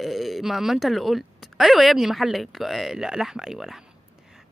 أه ما, انت اللي قلت. أيوه يا ابني محل أه لا لحمة. أيوه لحمة.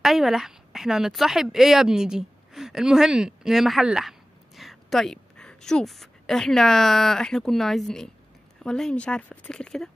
أيوه لحمه إحنا هنتصاحب. إيه يا ابني دي؟ المهم محل لحمه طيب شوف إحنا إحنا كنا عايزين إيه؟ والله مش عارفة أفتكر كده.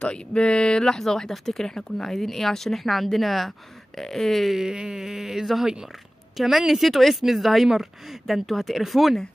طيب آه، لحظة واحدة أفتكر إحنا كنا عايزين إيه؟ عشان إحنا عندنا آه، زهايمر. كمان نسيتوا اسم الزهايمر. ده أنتوا هتقرفونا.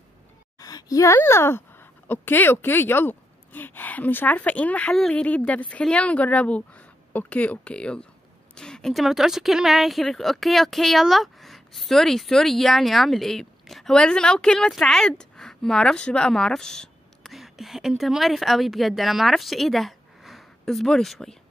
يلا. okay okay يلا. مش عارفة إيه المحل الغريب ده بس خلينا نجربه. okay okay يلا. انت ما بتقولش كلمة غير okay okay يلا. sorry sorry يعني اعمل إيه؟ هو لازم اول كلمة تتعاد. معرفش بقى معرفش انت مقرف قوي بجد. أنا معرفش إيه ده. اصبري شوية.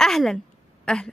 أهلا أهلا.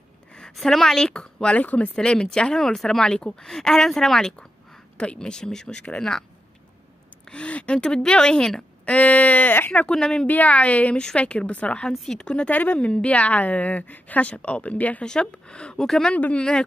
السلام عليكم. وعليكم السلام. انت أهلا ولا السلام عليكم؟ أهلا السلام عليكم. طيب ماشي مش مشكلة. نعم. أنتوا بتبيعوا إيه هنا؟ إحنا كنا بنبيع آه، مش فاكر بصراحة نسيت. كنا تقريبا بنبيع آه، خشب. آه بنبيع خشب. وكمان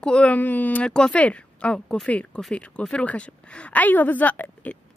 كوافير. آه كوافير كوافير كوافير وخشب. أيوه بالظبط.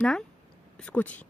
نعم؟ اسكتي.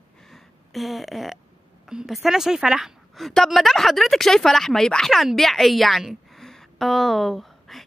بس أنا شايفة لحمة. طب ما دام حضرتك شايفة لحمة يبقى إحنا هنبيع إيه يعني؟ آه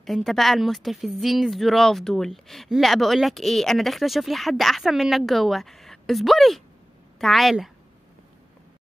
أنت بقى المستفزين الظراف دول. لا بقولك إيه أنا داخلة أشوف لي حد أحسن منك جوه. اصبري. تعالى.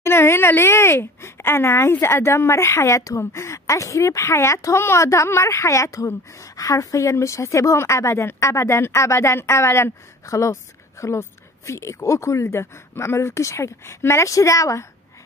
هنا هنا ليه؟ أنا عايزة أدمر حياتهم أخرب حياتهم وأدمر حياتهم. حرفيا مش هسيبهم ابدا ابدا ابدا ابدا. خلاص خلاص. في كل ده. ما عملولكيش حاجة. مالكش دعوة.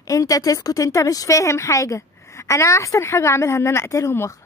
أنت تسكت أنت مش فاهم حاجة. أنا أحسن حاجة أعملها إن أنا أقتلهم وأخلص.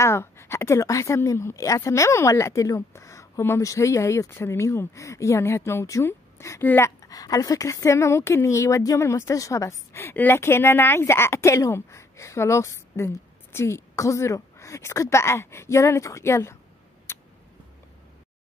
آه هقتلهم هسممهم. هسممهم ولا أقتلهم؟ هما مش هي هي تسمميهم. يعني هتموتيهم؟ لا. على فكرة السم ممكن يوديهم المستشفى بس لكن أنا عايزة أقتلهم. خلاص ده انتي قذرة. اسكت بقى. يلا ندخل يلا.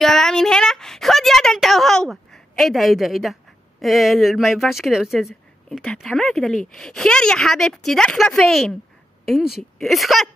يلا بقى مين هنا؟ خد يا ده انت وهو. إيه ده إيه ده إيه ده؟ إيه ما ينفعش كده يا أستاذة. انت بتعملها كده ليه؟ خير يا حبيبتي داخلة فين؟ انجي. اسكت.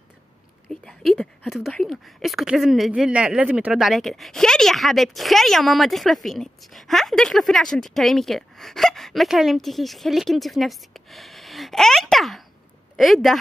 إيه ده؟ إيه ده؟ هتفضحينا. اسكت لازم لازم يترد عليها كده. خير يا حبيبتي خير يا ماما. داخلة فين انت؟ ها؟ داخلة فين عشان تتكلمي كده؟ ما كلمتكيش. خليك انت في نفسك. انت! إيه ده؟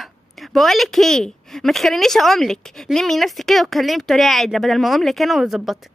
بقولك إيه؟ ما تخلينيش اقوملك لمي نفسك كده وكلمي بطريقة عدلة بدل ما اقوملك أنا وأظبطك.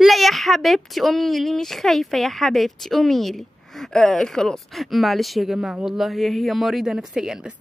لا يا حبيبتي قوميلي مش خايفة يا حبيبتي. قوميلي آه خلاص. معلش يا جماعة والله هي مريضة نفسيا بس.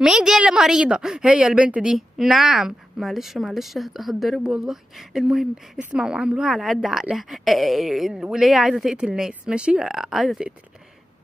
مين دي اللي مريضة؟ هي البنت دي. نعم. معلش معلش هت- هتضرب والله. المهم اسمعوا عملوها على قد عقلها. آه، الولية عايزة تقتل ناس؟ ماشي؟ عايزة تقتل.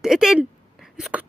تقتل. اسكت.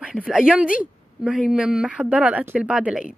وإحنا في الأيام دي ما هي محضرة القتل بعد العيد.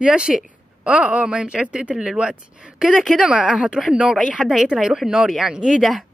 يا شيخ. آه آه ما هي مش عايزة تقتل دلوقتي. كده كده ما هتروح النار. أي حد هيقتل هيروح النار يعني. إيه ده؟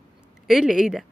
إيه اللي إيه ده؟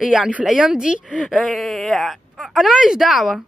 يعني في الأيام دي آه، أنا ماليش دعوة.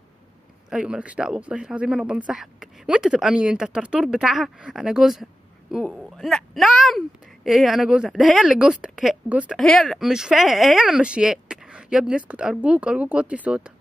أيوه مالكش دعوة والله العظيم أنا بنصحك. وأنت تبقى مين؟ أنت الطرطور بتاعها؟ أنا جوزها. و... نعم! إيه أنا جوزها؟ ده هي اللي جوزتك. هي جوزتك هي مش فاهم هي اللي ماشياك يا ابني اسكت أرجوك أرجوك وطي صوتك.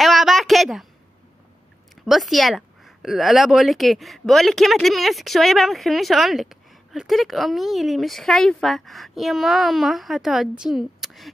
اوعى بقى كده. بص يلا لا, لا بقولك إيه؟ بقولك إيه ما تلمي نفسك شوية بقى ما تخلينيش أقولك. قلتلك قميلي مش خايفة. يا ماما هتعديني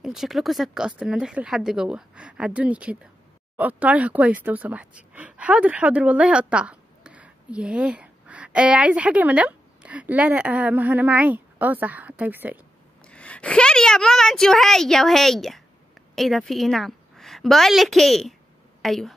انت شكلكوا سك أصلا. أنا داخل لحد جوه. عدوني كده. قطعيها كويس لو سمحتي. حاضر حاضر والله هقطعها. ياه. آه عايزة حاجة يا مدام؟ لا لا آه ما أنا معاه. آه صح. طيب سوري. خير يا ماما انت وهي وهي. إيه ده في إيه؟ نعم. بقول لك إيه؟ أيوه.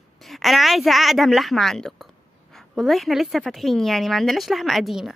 أنا عايزة أقدم لحمة عندكم. والله إحنا لسه فاتحين يعني ما عندناش لحمة قديمة.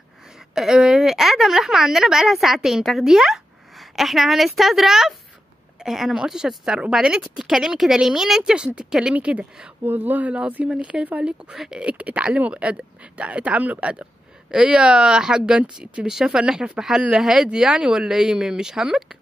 أه، أقدم لحمة عندنا بقالها ساعتين تاخديها؟ إحنا هنستظرف آه أنا ما قلتش هتتصرف وبعدين انت بتتكلمي كده ليه؟ مين انت عشان تتكلمي كده؟ والله العظيم أنا خايفة عليكم. اتعلموا بأدب تع- اتعاملوا بأدب. إيه يا حاجة؟ انت انت مش شايفة إن إحنا في محل هادي يعني ولا إيه؟ مش همك؟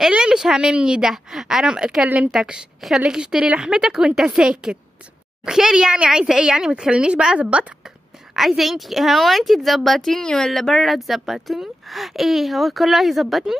اللي مش هاممني ده. أنا ما كلمتكش. خليك اشتري لحمتك وأنت ساكت. خير يعني. عايزة إيه يعني؟ ما تخلينيش بقى أظبطك. عايزة انت هو انت تظبطيني ولا بره تظبطيني؟ إيه هو كله هيظبطني؟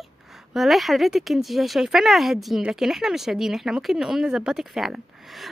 والله حضرتك انت شا- شايفانا هادين لكن إحنا مش هادين إحنا ممكن نقوم نظبطك فعلا.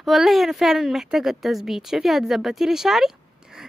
والله أنا فعلا محتاجة التظبيط. شوفي هتظبطي لي شعري؟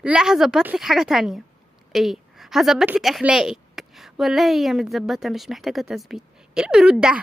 لا هظبط لك حاجة تانية. إيه؟ هظبط لك أخلاقك. والله هي متظبطة مش محتاجة تظبيط. إيه البرود ده؟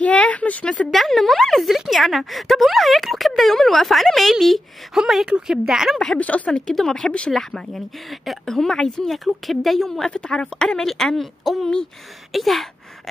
ياه مش مصدقه ان ماما نزلتني أنا. طب هما هياكلوا كبدة يوم الوقفه أنا مالي؟ هما ياكلوا كبدة. أنا ما بحبش أصلا الكبدة وما بحبش اللحمة. يعني آه، هما عايزين ياكلوا كبدة يوم وقفة عرفة. أنا مالي؟ أم أمي. إيه ده؟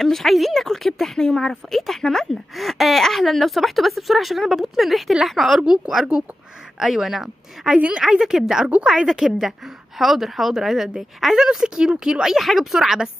مش عايزين ناكل كبده إحنا يوم عرفة. إيه ده إحنا مالنا؟ آه أهلا لو سمحتوا بس بسرعة عشان أنا بموت من ريحة اللحمة. أرجوكوا أرجوكوا. أيوه نعم. عايزين عايزة كبدة. أرجوكوا عايزة كبدة. حاضر حاضر. عايزة قد إيه؟ عايزة نص كيلو كيلو. أي حاجة بسرعة بس.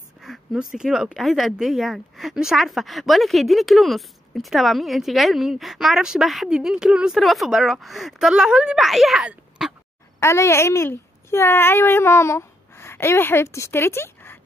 نص كيلو أو عايزة قد إيه يعني؟ مش عارفة. بقول لك اديني كيلو ونص. انت تبع مين؟ انت جاية لمين؟ ما أعرفش بقى حد يديني كيلو ونص أنا واقفة بره طلعوا لي بقى أي حد. ألا يا إيميلي. يا أيوه يا ماما. أيوه يا حبيبتي اشتريتي؟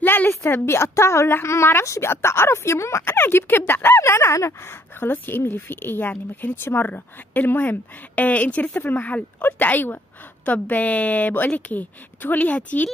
لا لسه بيقطعوا اللحمه ما أعرفش بيقطع قرف يا ماما أنا هجيب كبدة. أنا أنا أنا خلاص يا إيميلي في إيه يعني؟ ما كانتش مرة. المهم آه انت لسه في المحل. قلت أيوه. طب آه بقول لك إيه؟ تقولي هاتيلي.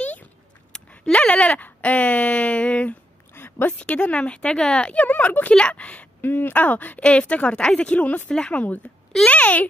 لا لا لا لا. آه بصي كده أنا محتاجة يا ماما أرجوكي لا. أمم، آه افتكرت عايزة كيلو ونص لحمة موزة. ليه؟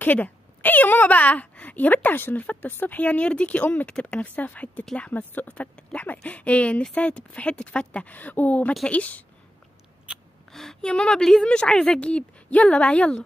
كده. إيه يا ماما بقى؟ يا بنت عشان الفتة الصبح يعني يرضيكي أمك تبقى نفسها في لحمة السوق فت... لحمة إيه نفسها تبقى في حتة فتة. وما تلاقيش؟ يا ماما بليز مش عايزة أجيب. يلا بقى يلا.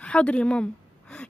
حاضر يا ماما.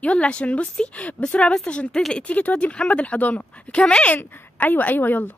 يلا عشان بصي بسرعة بس عشان تيجي تودي محمد الحضانة. كمان؟ أيوه أيوه يلا.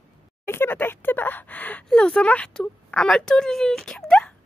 أنا تحت بقى. لو سمحتوا عملتوا لي الكبدة.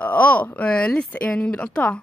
آه آه، لسه يعني بنقطعها.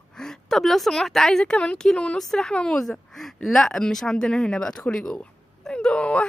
طب لو سمحت عايزة كمان كيلو ونص لحمة موزة. لا مش عندنا هنا بقى ادخلي جوه. جوه.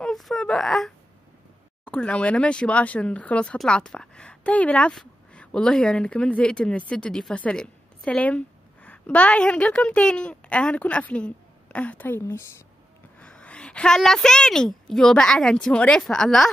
أوف بقى. كل قوي أنا ماشي بقى عشان خلاص هطلع أدفع. طيب العفو. والله يعني أنا كمان زهقت من الست دي فسلام. سلام. باي هنجيلكم تاني. آه، هنكون قافلين. آه طيب ماشي. خلصيني يو بقى ده انت مقرفة. الله.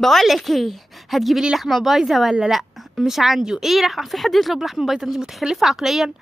بقول لك إيه هتجيبي لي لحمة بايظة ولا لا؟ مش عندي. إيه لحمه في حد يطلب لحمه بايظه أنت متخلفة عقليا؟ أيوه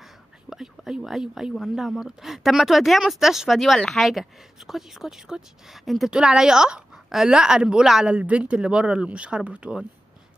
أيوه أيوه أيوه أيوه عندها مرض. طب ما توديها مستشفى دي ولا حاجة. اسكتي اسكتي اسكتي. أنت بتقول عليا؟ آه. آه، لا أنا بقول على البنت اللي بره اللي مش شعر برتقاني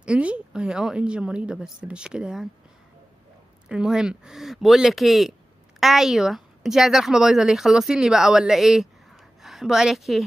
انجي آه إنجي مريضة بس مش كده يعني. المهم بقول لك إيه؟ أيوه. أنت عايزة لحمة بايظه ليه؟ خلصيني بقى ولا إيه؟ بقول لك إيه؟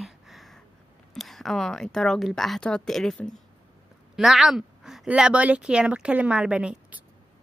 آه أنت راجل بقى هتقعد تقرفني. نعم. لا بقولك إيه أنا بتكلم مع البنات.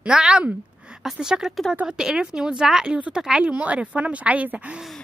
نعم. أصل شكلك كده هتقعد تقرفني وتزعق لي وصوتك عالي ومقرف وأنا مش عايزة.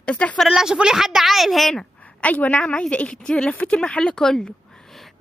استغفر الله شوفوا لي حد عاقل هنا. أيوه نعم عايزة إيه؟ أنت لفيتي المحل كله.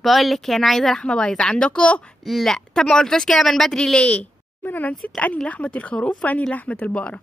بقولك أنا عايزة لحمة بايظة. عندكم لا. طب ما قلتوش كده من بدري ليه؟ ما أنا نسيت. اني لحمة الخروف واني لحمة البقرة؟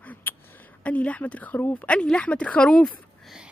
اني لحمة الخروف اني لحمة الخروف؟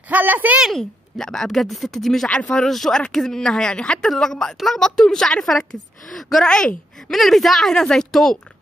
خلصيني. لا بقى بجد الست دي مش عارفة شو أركز منها يعني. حتى اتلخبط- اتلخبطت ومش عارفة أركز. جرى إيه؟ مين اللي بيزعق هنا زي الطور.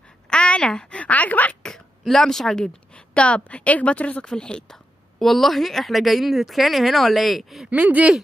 أنا عاجبك؟ لا مش عاجبني. طب اخبط راسك في الحيطة. والله إحنا جايين نتخانق هنا ولا إيه؟ مين دي؟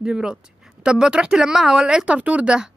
دي مراتي. طب ما تروح تلمها ولا إيه الطرطور ده؟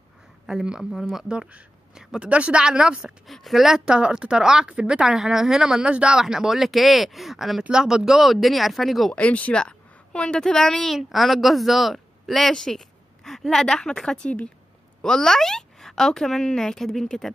قال ما ما- أقدرش. ما تقدرش ده على نفسك. خليها تطر- تطرقعك في البيت. يعني إحنا هنا ملناش دعوة. إحنا بقول لك إيه؟ أنا متلخبط جوه والدنيا قرفاني جوه. امشي بقى. وانت تبقى مين؟ أنا الجزار. لا يا شيخ. لا ده أحمد خطيبي. والله؟ أو كمان كاتبين كتاب.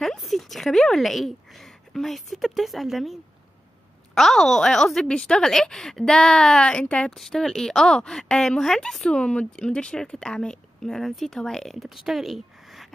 نانسي انت غبيه ولا إيه؟ ما هي الست بتسأل ده مين؟ آه قصدك بيشتغل إيه؟ ده أنت بتشتغل إيه؟ آه آه، مهندس ومدير شركة أعمال. ما أنا نسيت هو أنت بتشتغل إيه؟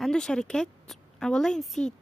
عنده شركات. آه والله نسيت.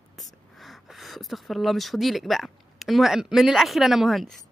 استغفر الله مش فضيلك بقى. المهم من الآخر أنا مهندس.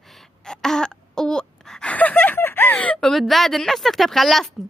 آه و... وبتبهدل نفسك طب خلصني.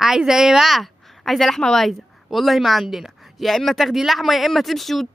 عايزة إيه بقى؟ عايزة لحمة وايزه والله ما عندنا. يا إما تاخدي لحمة يا إما تمشي وت...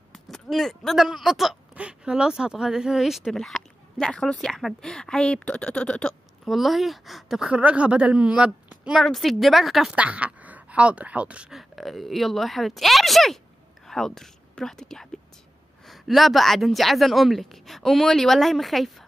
خلاص هيشتم الحق لا خلاص يا أحمد. عيب تق تق تق تق. والله طب خرجها بدل ما ما أمسك دماغك أفتحها. حاضر حاضر. آه، يلا يا حبيبتي. امشي! حاضر. براحتك يا حبيبتي. لا بقى ده انت عايزة نقوم لك قومولي والله ما خايفة.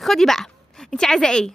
خدي بقى. انت عايزة إيه؟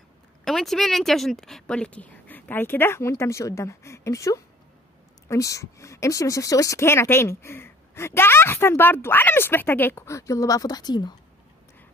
وانت مين انت عشان بقول لك إيه؟ تعالي كده وانت امشي قدامها. امشوا. امشي. امشي ما اشوفش وشك هنا تاني. ده احسن برضو. أنا مش محتاجاكوا يلا بقى فضحتينا.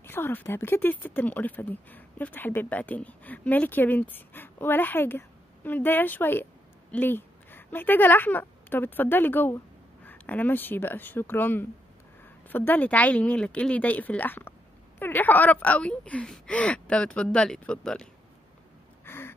إيه القرف ده؟ بجد إيه الست المقرفة دي. نفتح الباب بقى تاني. مالك يا بنتي؟ ولا حاجة. متضايقة شوية. ليه؟ محتاجة لحمة. طب اتفضلي جوه. أنا ماشي بقى. شكرا. اتفضلي تعالي ميلك إيه اللي يضايق في اللحمة؟ الريحة قرف قوي. طب اتفضلي اتفضلي.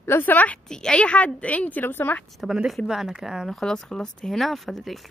لو سمحتي أي حد انت لو سمحتي. طب أنا داخل بقى أنا ك... أنا خلاص خلصت هنا فده داخل.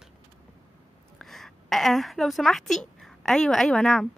أه لو سمحتي. أيوه أيوه نعم.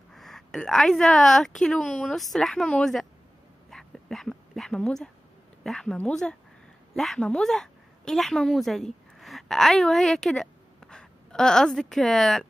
عايزة كيلو ونص لحمة موزة. لح- لحمة لحمة موزة؟ لحمة موزة؟ لحمة موزة؟ إيه لحمة موزة دي؟ أيوه هي كده. آه، قصدك آه،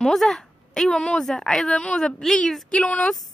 موزة؟ أيوه موزة. عايزة موزة بليز كيلو ونص.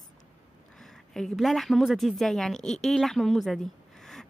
أجيب لها لحمة موزة دي إزاي؟ يعني إيه إيه لحمة موزة دي؟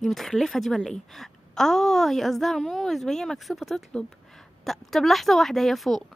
دي متخلفة دي ولا إيه؟ آه هي قصدها موز وهي مكسوفة تطلب. طب, لحظة واحدة هي فوق.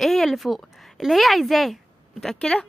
إيه هي اللي فوق؟ اللي هي عايزاه. متأكدة؟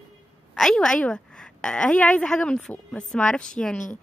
أيوه أيوه. هي عايزة حاجة من فوق بس ما أعرفش يعني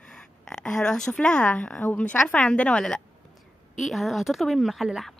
هشوف لها. هو مش عارفة عندنا ولا لأ. إيه هتطلب إيه من محل لحمة؟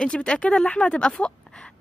انت متأكدة اللحمة هتبقى فوق؟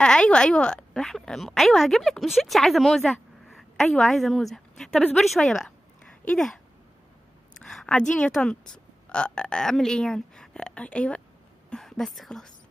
أيوه أيوه. لحمه أيوه هجيب لك. مش انت عايزة موزة؟ أيوه عايزة موزة. طب اصبري شوية بقى. إيه ده؟ عديني يا طنط. أعمل إيه يعني؟ أيوه. بس خلاص.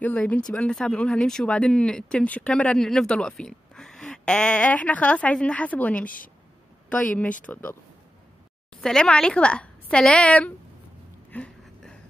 يلا يا بنتي بقى لنا ساعة بنقول هنمشي وبعدين تمشي. الكاميرا نفضل واقفين. آه، إحنا خلاص عايزين نحاسب ونمشي. طيب ماشي اتفضلوا سلام عليكم بقى. سلام.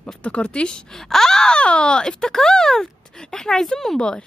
ما افتكرتيش؟ آه افتكرت. إحنا عايزين منبار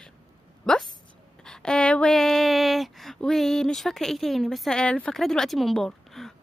بس. و... ومش فاكرة إيه تاني بس آه، فاكراه دلوقتي منبار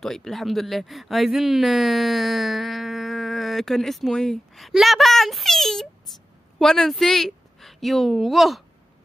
طيب الحمد لله. عايزين آه، كان اسمه إيه؟ لا بقى نسيت! وأنا نسيت! يوه!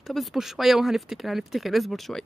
طب اصبر شوية وهنفتكر هنفتكر. اصبر شوية.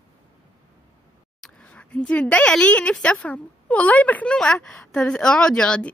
انت متضايقة ليه؟ نفسي افهم. والله مخنوقة. طب اقعدي اقعدي.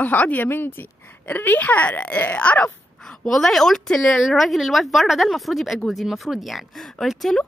اقعدي يا بنتي. الريحة آه، قرف. والله قلت للراجل اللي واقف بره ده المفروض يبقى جوزي المفروض يعني. قلت له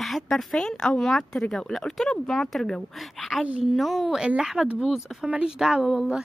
هات برفان أو معطر جو. لا قلت له بمعطر جو. راح قال لي no اللحمة تبوظ. فماليش دعوة والله.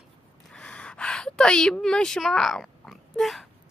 طيب ماشي مع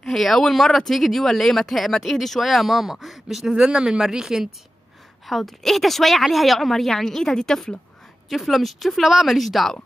هي أول مرة تيجي دي ولا إيه؟ ما ته- ما تهدي شوية يا ماما. مش نزلنا من المريخ أنتي. حاضر. اهدى شوية عليها يا عمر يعني. إيه ده؟ دي طفلة. طفلة مش طفلة بقى ماليش دعوة.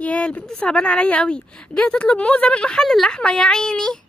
يا البنت صعبانة عليا قوي. جاية تطلب موزة من محل اللحمة يا عيني.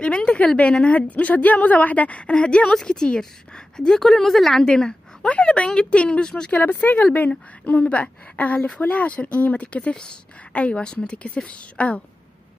البنت غلبانه أنا هدي... مش هديها موزة واحدة أنا هديها موز كتير. هديها كل الموز اللي عندنا. وإحنا نبقى نجيب تاني مش مشكلة بس هي غلبانة. المهم بقى اغلفه لها عشان إيه ما تتكسفش. أيوه عشان ما تتكسفش. آه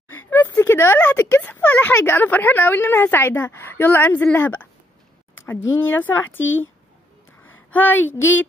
بس كده ولا هتتكسف ولا حاجة. أنا فرحانة قوي إن أنا هساعدها. يلا أنزل لها بقى. اديني لو سمحتي. hi جيت.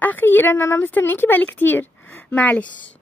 أخيرا أنا مستنيكي بقالي كتير. معلش.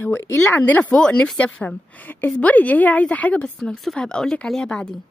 هو إيه اللي عندنا فوق؟ نفسي أفهم. اصبري دي هي عايزة حاجة بس مكسوفه هبقى أقولك عليها بعدين.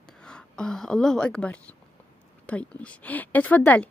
آه الله أكبر. طيب ماشي. اتفضلي.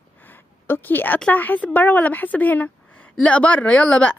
okay أطلع احاسب بره ولا بحاسب هنا لا بره يلا بقى.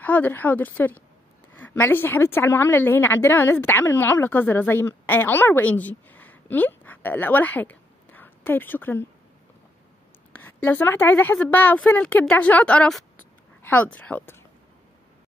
حاضر حاضر sorry. معلش يا حبيبتي على المعاملة اللي هنا. عندنا ناس بتعامل معاملة قذرة زي آه عمر وإنجي. مين؟ آه لا ولا حاجة. طيب شكرا. لو سمحت عايزة احاسب بقى وفين الكبده عشان أتقرفت. حاضر حاضر.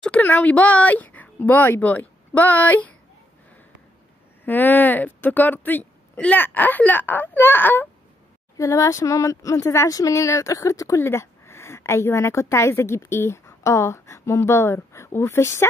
شكرا قوي bye. bye bye. bye. ها افتكرتي. لا لا لا. يلا بقى عشان ماما ما تزعلش مني إن أنا اتأخرت كل ده. أيوه أنا كنت عايزة أجيب إيه؟ آه منبار وفشة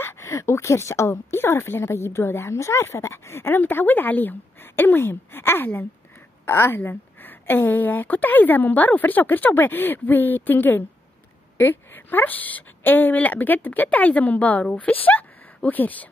وكرش. آه إيه القرف اللي أنا بجيب دول ده؟ مش عارفة بقى. أنا متعودة عليهم. المهم أهلا. أهلا. آه كنت عايزة منبار وفشة وكرشه وب... وبتنجان. إيه؟ معرفش. آه لا بجد بجد عايزة منبار وفشة وكرشة.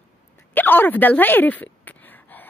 إيه القرف ده؟ الله يقرفك.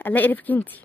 الله يقرفك انتي.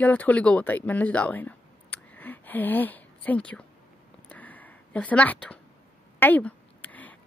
يلا ادخلي جوه. طيب ملناش دعوة هنا. آه thank you لو سمحتوا. أيوه.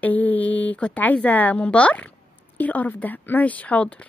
إيه كنت عايزة ممبار إيه القرف ده؟ ماشي حاضر.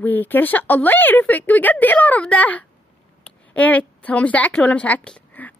وكرشة؟ الله يقرفك بجد إيه القرف ده؟ إيه يا بت هو مش ده أكل ولا مش أكل؟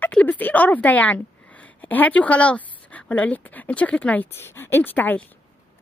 أكل بس إيه القرف ده يعني؟ هاتي وخلاص. ولا أقول لك أنت شكلك نايتي. أنت تعالي.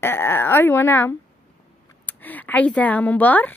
آه أيوه نعم. عايزة ممبار؟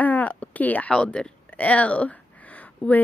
آه okay حاضر. آه و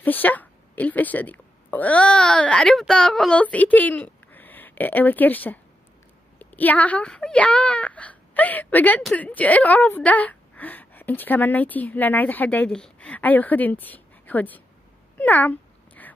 فشه إيه الفشة دي؟ آه عرفتها خلاص. إيه تاني؟ آه، وكرشه يا يا. بجد إيه القرف ده؟ أنت كمان نايتي؟ لا أنا عايزة حد عدل. أيوه خدي أنت. خدي. نعم.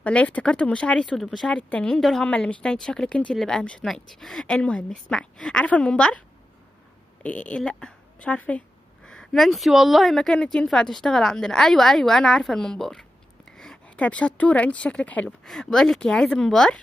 والله افتكرت مشاعر اسود ومشاعر التانيين دول هما اللي مش نايتي شكلك انت اللي بقى مش نايتي المهم اسمعي. عارفة المنبر إيه إيه لا مش عارفة. إيه نانسي والله ما كانت ينفع تشتغل عندنا. أيوه أيوه أنا عارفة المنبار طيب شطورة انت شكلك حلو. بقول لك إيه عايزة منبار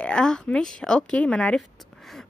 آه ماشي أوكي ما أنا عرفت.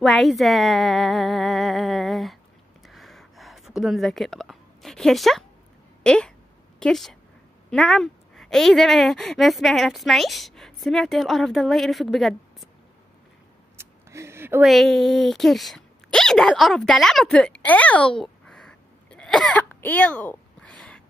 وعايزة فقدان ذاكرة بقى. كرشة؟ إيه؟ كرشة. نعم. إيه زي ما ما, سمع... ما بتسمعيش؟ سمعت إيه القرف ده الله يقرفك بجد. وكرشة. إيه ده القرف ده لا ما ت... ايو ايو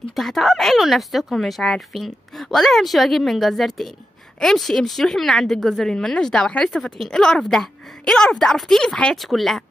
أنتوا هتعملوا نفسكم مش عارفين. والله همشي واجيب من جزار تاني. امشي امشي روحي من عند الجزارين. ملناش دعوة إحنا لسه فاتحين. إيه القرف ده؟ إيه القرف ده؟ قرفتيني في حياتي كلها.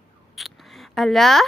الله.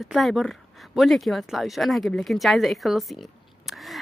اطلعي بره. بقول لك إيه ما تطلعيش. أنا هجيب لك انت عايزة إيه؟ خلصيني.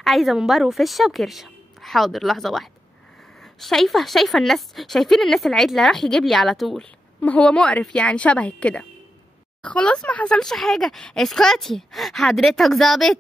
عايزة ممبار وفشه وكرشه حاضر لحظة واحدة. شايفة شايفة الناس شايفين الناس العدلة راح يجيب لي على طول. ما هو مقرف يعني شبهك كده. خلاص ما حصلش حاجة. اسكتي. حضرتك ظابط.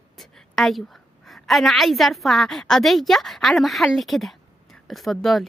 أيوه. أنا عايزة أرفع قضية على محل كده. اتفضلي.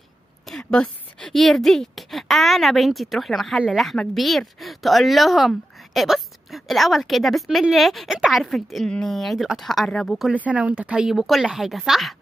بص يرضيك. أنا بنتي تروح لمحل لحمة كبير تقول لهم بص الأول كده بسم الله أنت عارف ان عيد الأضحى قرب وكل سنة وأنت طيب وكل حاجة صح؟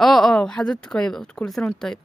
آه آه حضرتك طيب كل سنة وأنت طيب.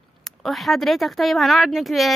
حضرتك طيب هنقعد.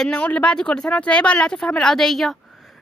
نقول لبعض كل سنة وأنت طيبة ولا هتفهم القضية؟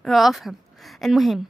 آه أفهم. المهم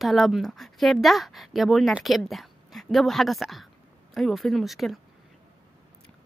طلبنا كبده جابوا لنا الكبده جابوا حاجة صح. أيوه فين المشكلة؟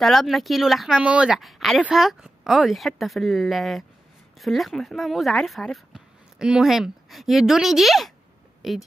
طلبنا كيلو لحمة موزة عارفها؟ آه دي حتة في في اللحمة اسمها موزة عارفها عارفها. المهم يدوني دي؟ إيه دي؟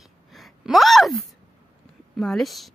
موز معلش.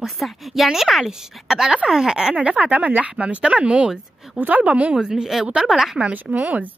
وسع. يعني إيه معلش؟ أبقى دافعه أنا دافعه تمن لحمة مش تمن موز. وطالبة موز مش آه، وطالبة لحمة مش موز.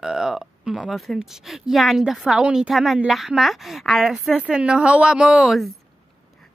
آه، ما ما فهمتش. يعني دفعوني تمن لحمة على أساس إن هو موز.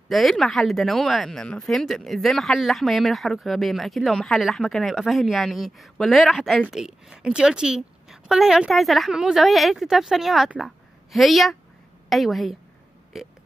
ده إيه المحل ده؟ أنا ما, فهمت. إزاي محل لحمة يعمل حركة غبية؟ ما أكيد لو محل لحمة كان هيبقى فاهم يعني إيه. ولا هي راحت قالت إيه؟ أنتي قلتي إيه؟ والله قلت عايزة لحمة موزة وهي قالت لي طب ثانية هطلع. هي؟ أيوه هي.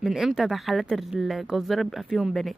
من إمتى محلات الجزارة بيبقى فيهم بنات؟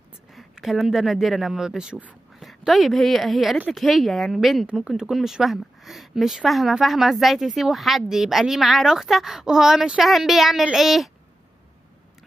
الكلام ده نادرا لما بشوفه. طيب هي هي قالت لك هي يعني بنت ممكن تكون مش فاهمة. مش فاهمة فاهمة إزاي تسيبوا حد؟ يبقى ليه معاه رخصة وهو مش فاهم بيعمل إيه.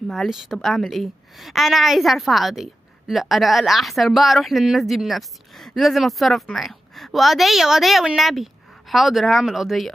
معلش طب أعمل إيه؟ أنا عايزة أرفع قضية. لا أنا الأحسن بقى أروح للناس دي بنفسي. لازم أتصرف معاهم. وقضية وقضية والنبي. حاضر هعمل قضية.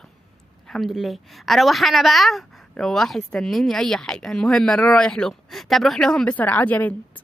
الحمد لله. أروح أنا بقى؟ روحي استنيني أي حاجة. المهم أنا رايح لهم. طب روح لهم بسرعة. يا بنت.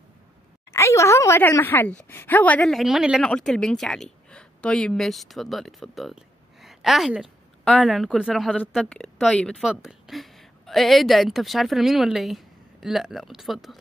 أيوه هو ده المحل. هو ده العنوان اللي أنا قلت لبنتي عليه. طيب ماشي. اتفضلي اتفضلي. أهلا. أهلا. كل سنة وحضرتك طيب اتفضل. إيه ده؟ أنت مش عارف أنا مين ولا إيه؟ لا لا اتفضل.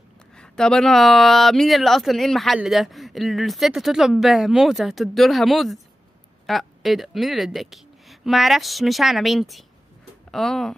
طب أنا مين اللي أصلا إيه المحل ده؟ الست تطلب موزة تدولها موز. آه إيه ده؟ مين اللي اداكي؟ ما أعرفش مش أنا بنتي. آه.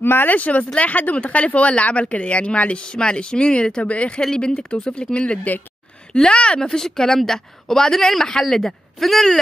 معلش بس تلاقي حد متخلف هو اللي عمل كده. يعني معلش معلش. مين اللي طب إيه، خلي بنتك توصف لك مين اللي اداكي. لا مفيش الكلام ده. وبعدين إيه المحل ده؟ فين ال-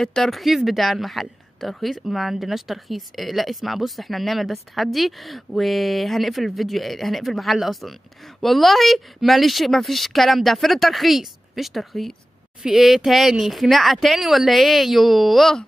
الترخيص بتاع المحل؟ ترخيص؟ ما عندناش ترخيص. إيه، لا اسمع بص إحنا بنعمل بس تحدي وهنقفل الفيديو هنقفل المحل أصلا. والله ماليش مفيش الكلام ده. فين الترخيص؟ مفيش ترخيص. في إيه تاني؟ خناقة تاني ولا إيه؟ يوه.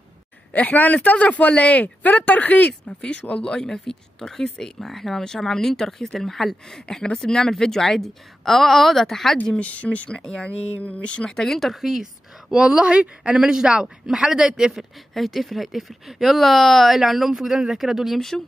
إحنا هنستظرف ولا إيه؟ فين الترخيص؟ مفيش والله مفيش. ترخيص إيه؟ ما إحنا مش عاملين ترخيص للمحل. إحنا بس بنعمل فيديو عادي. آه آه ده تحدي. مش مش يعني مش محتاجين ترخيص. والله أنا ماليش دعوة. المحل ده هيتقفل. هيتقفل هيتقفل. يلا اللي عندهم فقدان ذاكره دول يمشوا.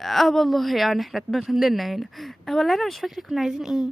آه والله يعني إحنا اتبهدلنا هنا. آه والله أنا مش فاكرة كنا عايزين إيه.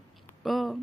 آه.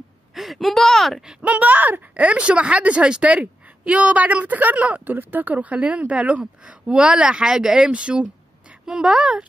منبار منبار امشوا محدش هيشتري. يو بعد ما افتكرنا. دول افتكروا خلينا نبيع لهم. ولا حاجة امشوا. منبار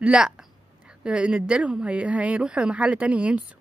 لا. نديلهم هي... هيروحوا محل تاني ينسوا.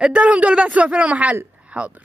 اديلهم دول بس وقفلوا المحل. حاضر.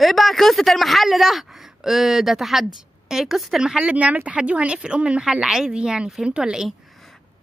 إيه بقى قصة المحل ده؟ آه ده تحدي. إيه قصة المحل؟ بنعمل تحدي وهنقفل أم المحل عادي يعني. فهمت ولا إيه؟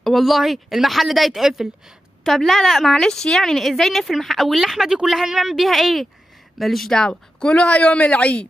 والله المحل ده يتقفل. طب لا لا معلش يعني إزاي نقفل محل واللحمة دي كلها هنعمل بيها إيه؟ ماليش دعوة كلها يوم العيد.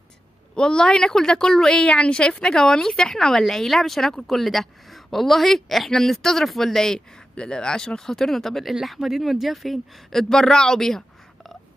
والله ناكل ده كله إيه يعني؟ شايفنا جواميس إحنا ولا إيه؟ لا مش هناكل كل ده. والله إحنا بنستظرف ولا إيه؟ لا لا عشان خاطرنا. طب اللحمة دي نوديها فين؟ اتبرعوا بيها.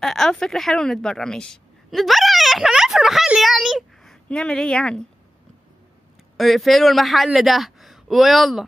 أه فكرة حلوة نتبرع ماشي. نتبرع إيه؟ إحنا نقفل محل يعني. نعمل إيه يعني؟ اقفلوا المحل ده؟ ويلا.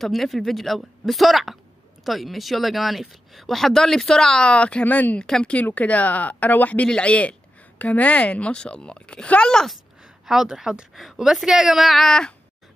طب نقفل الفيديو الأول بسرعة. طيب ماشي يلا يا جماعة نقفل. وحضر لي بسرعة كمان كام كيلو كده أروح بيه للعيال. كمان ما شاء الله. خلص! حاضر حاضر. وبس كده يا جماعة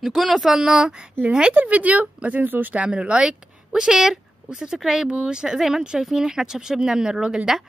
نكون وصلنا لنهاية الفيديو. ما تنسوش تعملوا like و share و subscribe وش... زي ما أنتم شايفين إحنا اتشبشبنا من الراجل ده.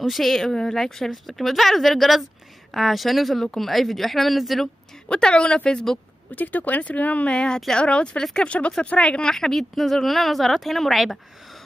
وشيء like و share و subscribe. وتفعلوا زر الجرس عشان يوصل لكم أي فيديو إحنا بننزله. وتابعونا في فيسبوك. وتيك توك وانستجرام آه، هتلاقوا روابط في ال description box بسرعة يا جماعة. إحنا بيتنزل لنا نظرات هنا مرعبة.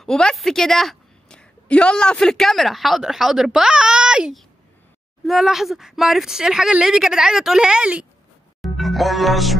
وبس كده. يلا في الكاميرا. حاضر حاضر. bye. لا لحظة. ما عرفتش إيه الحاجة اللي ايمي كانت عايزة تقولها لي. My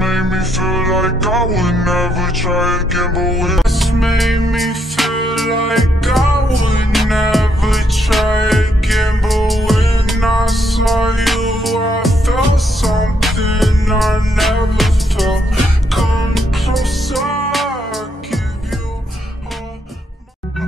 made me feel like I would never try again, but made me feel like I would never try again, but when I saw you, I felt something I never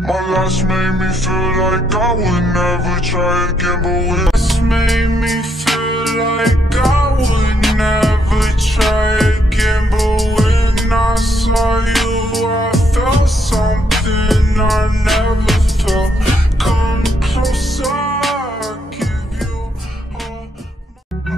My last made me feel like I would never try again. But when last made me feel like I would never try again. But when I saw you I felt something I never felt. Come closer, I give you all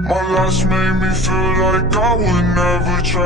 My last made me feel like I would never try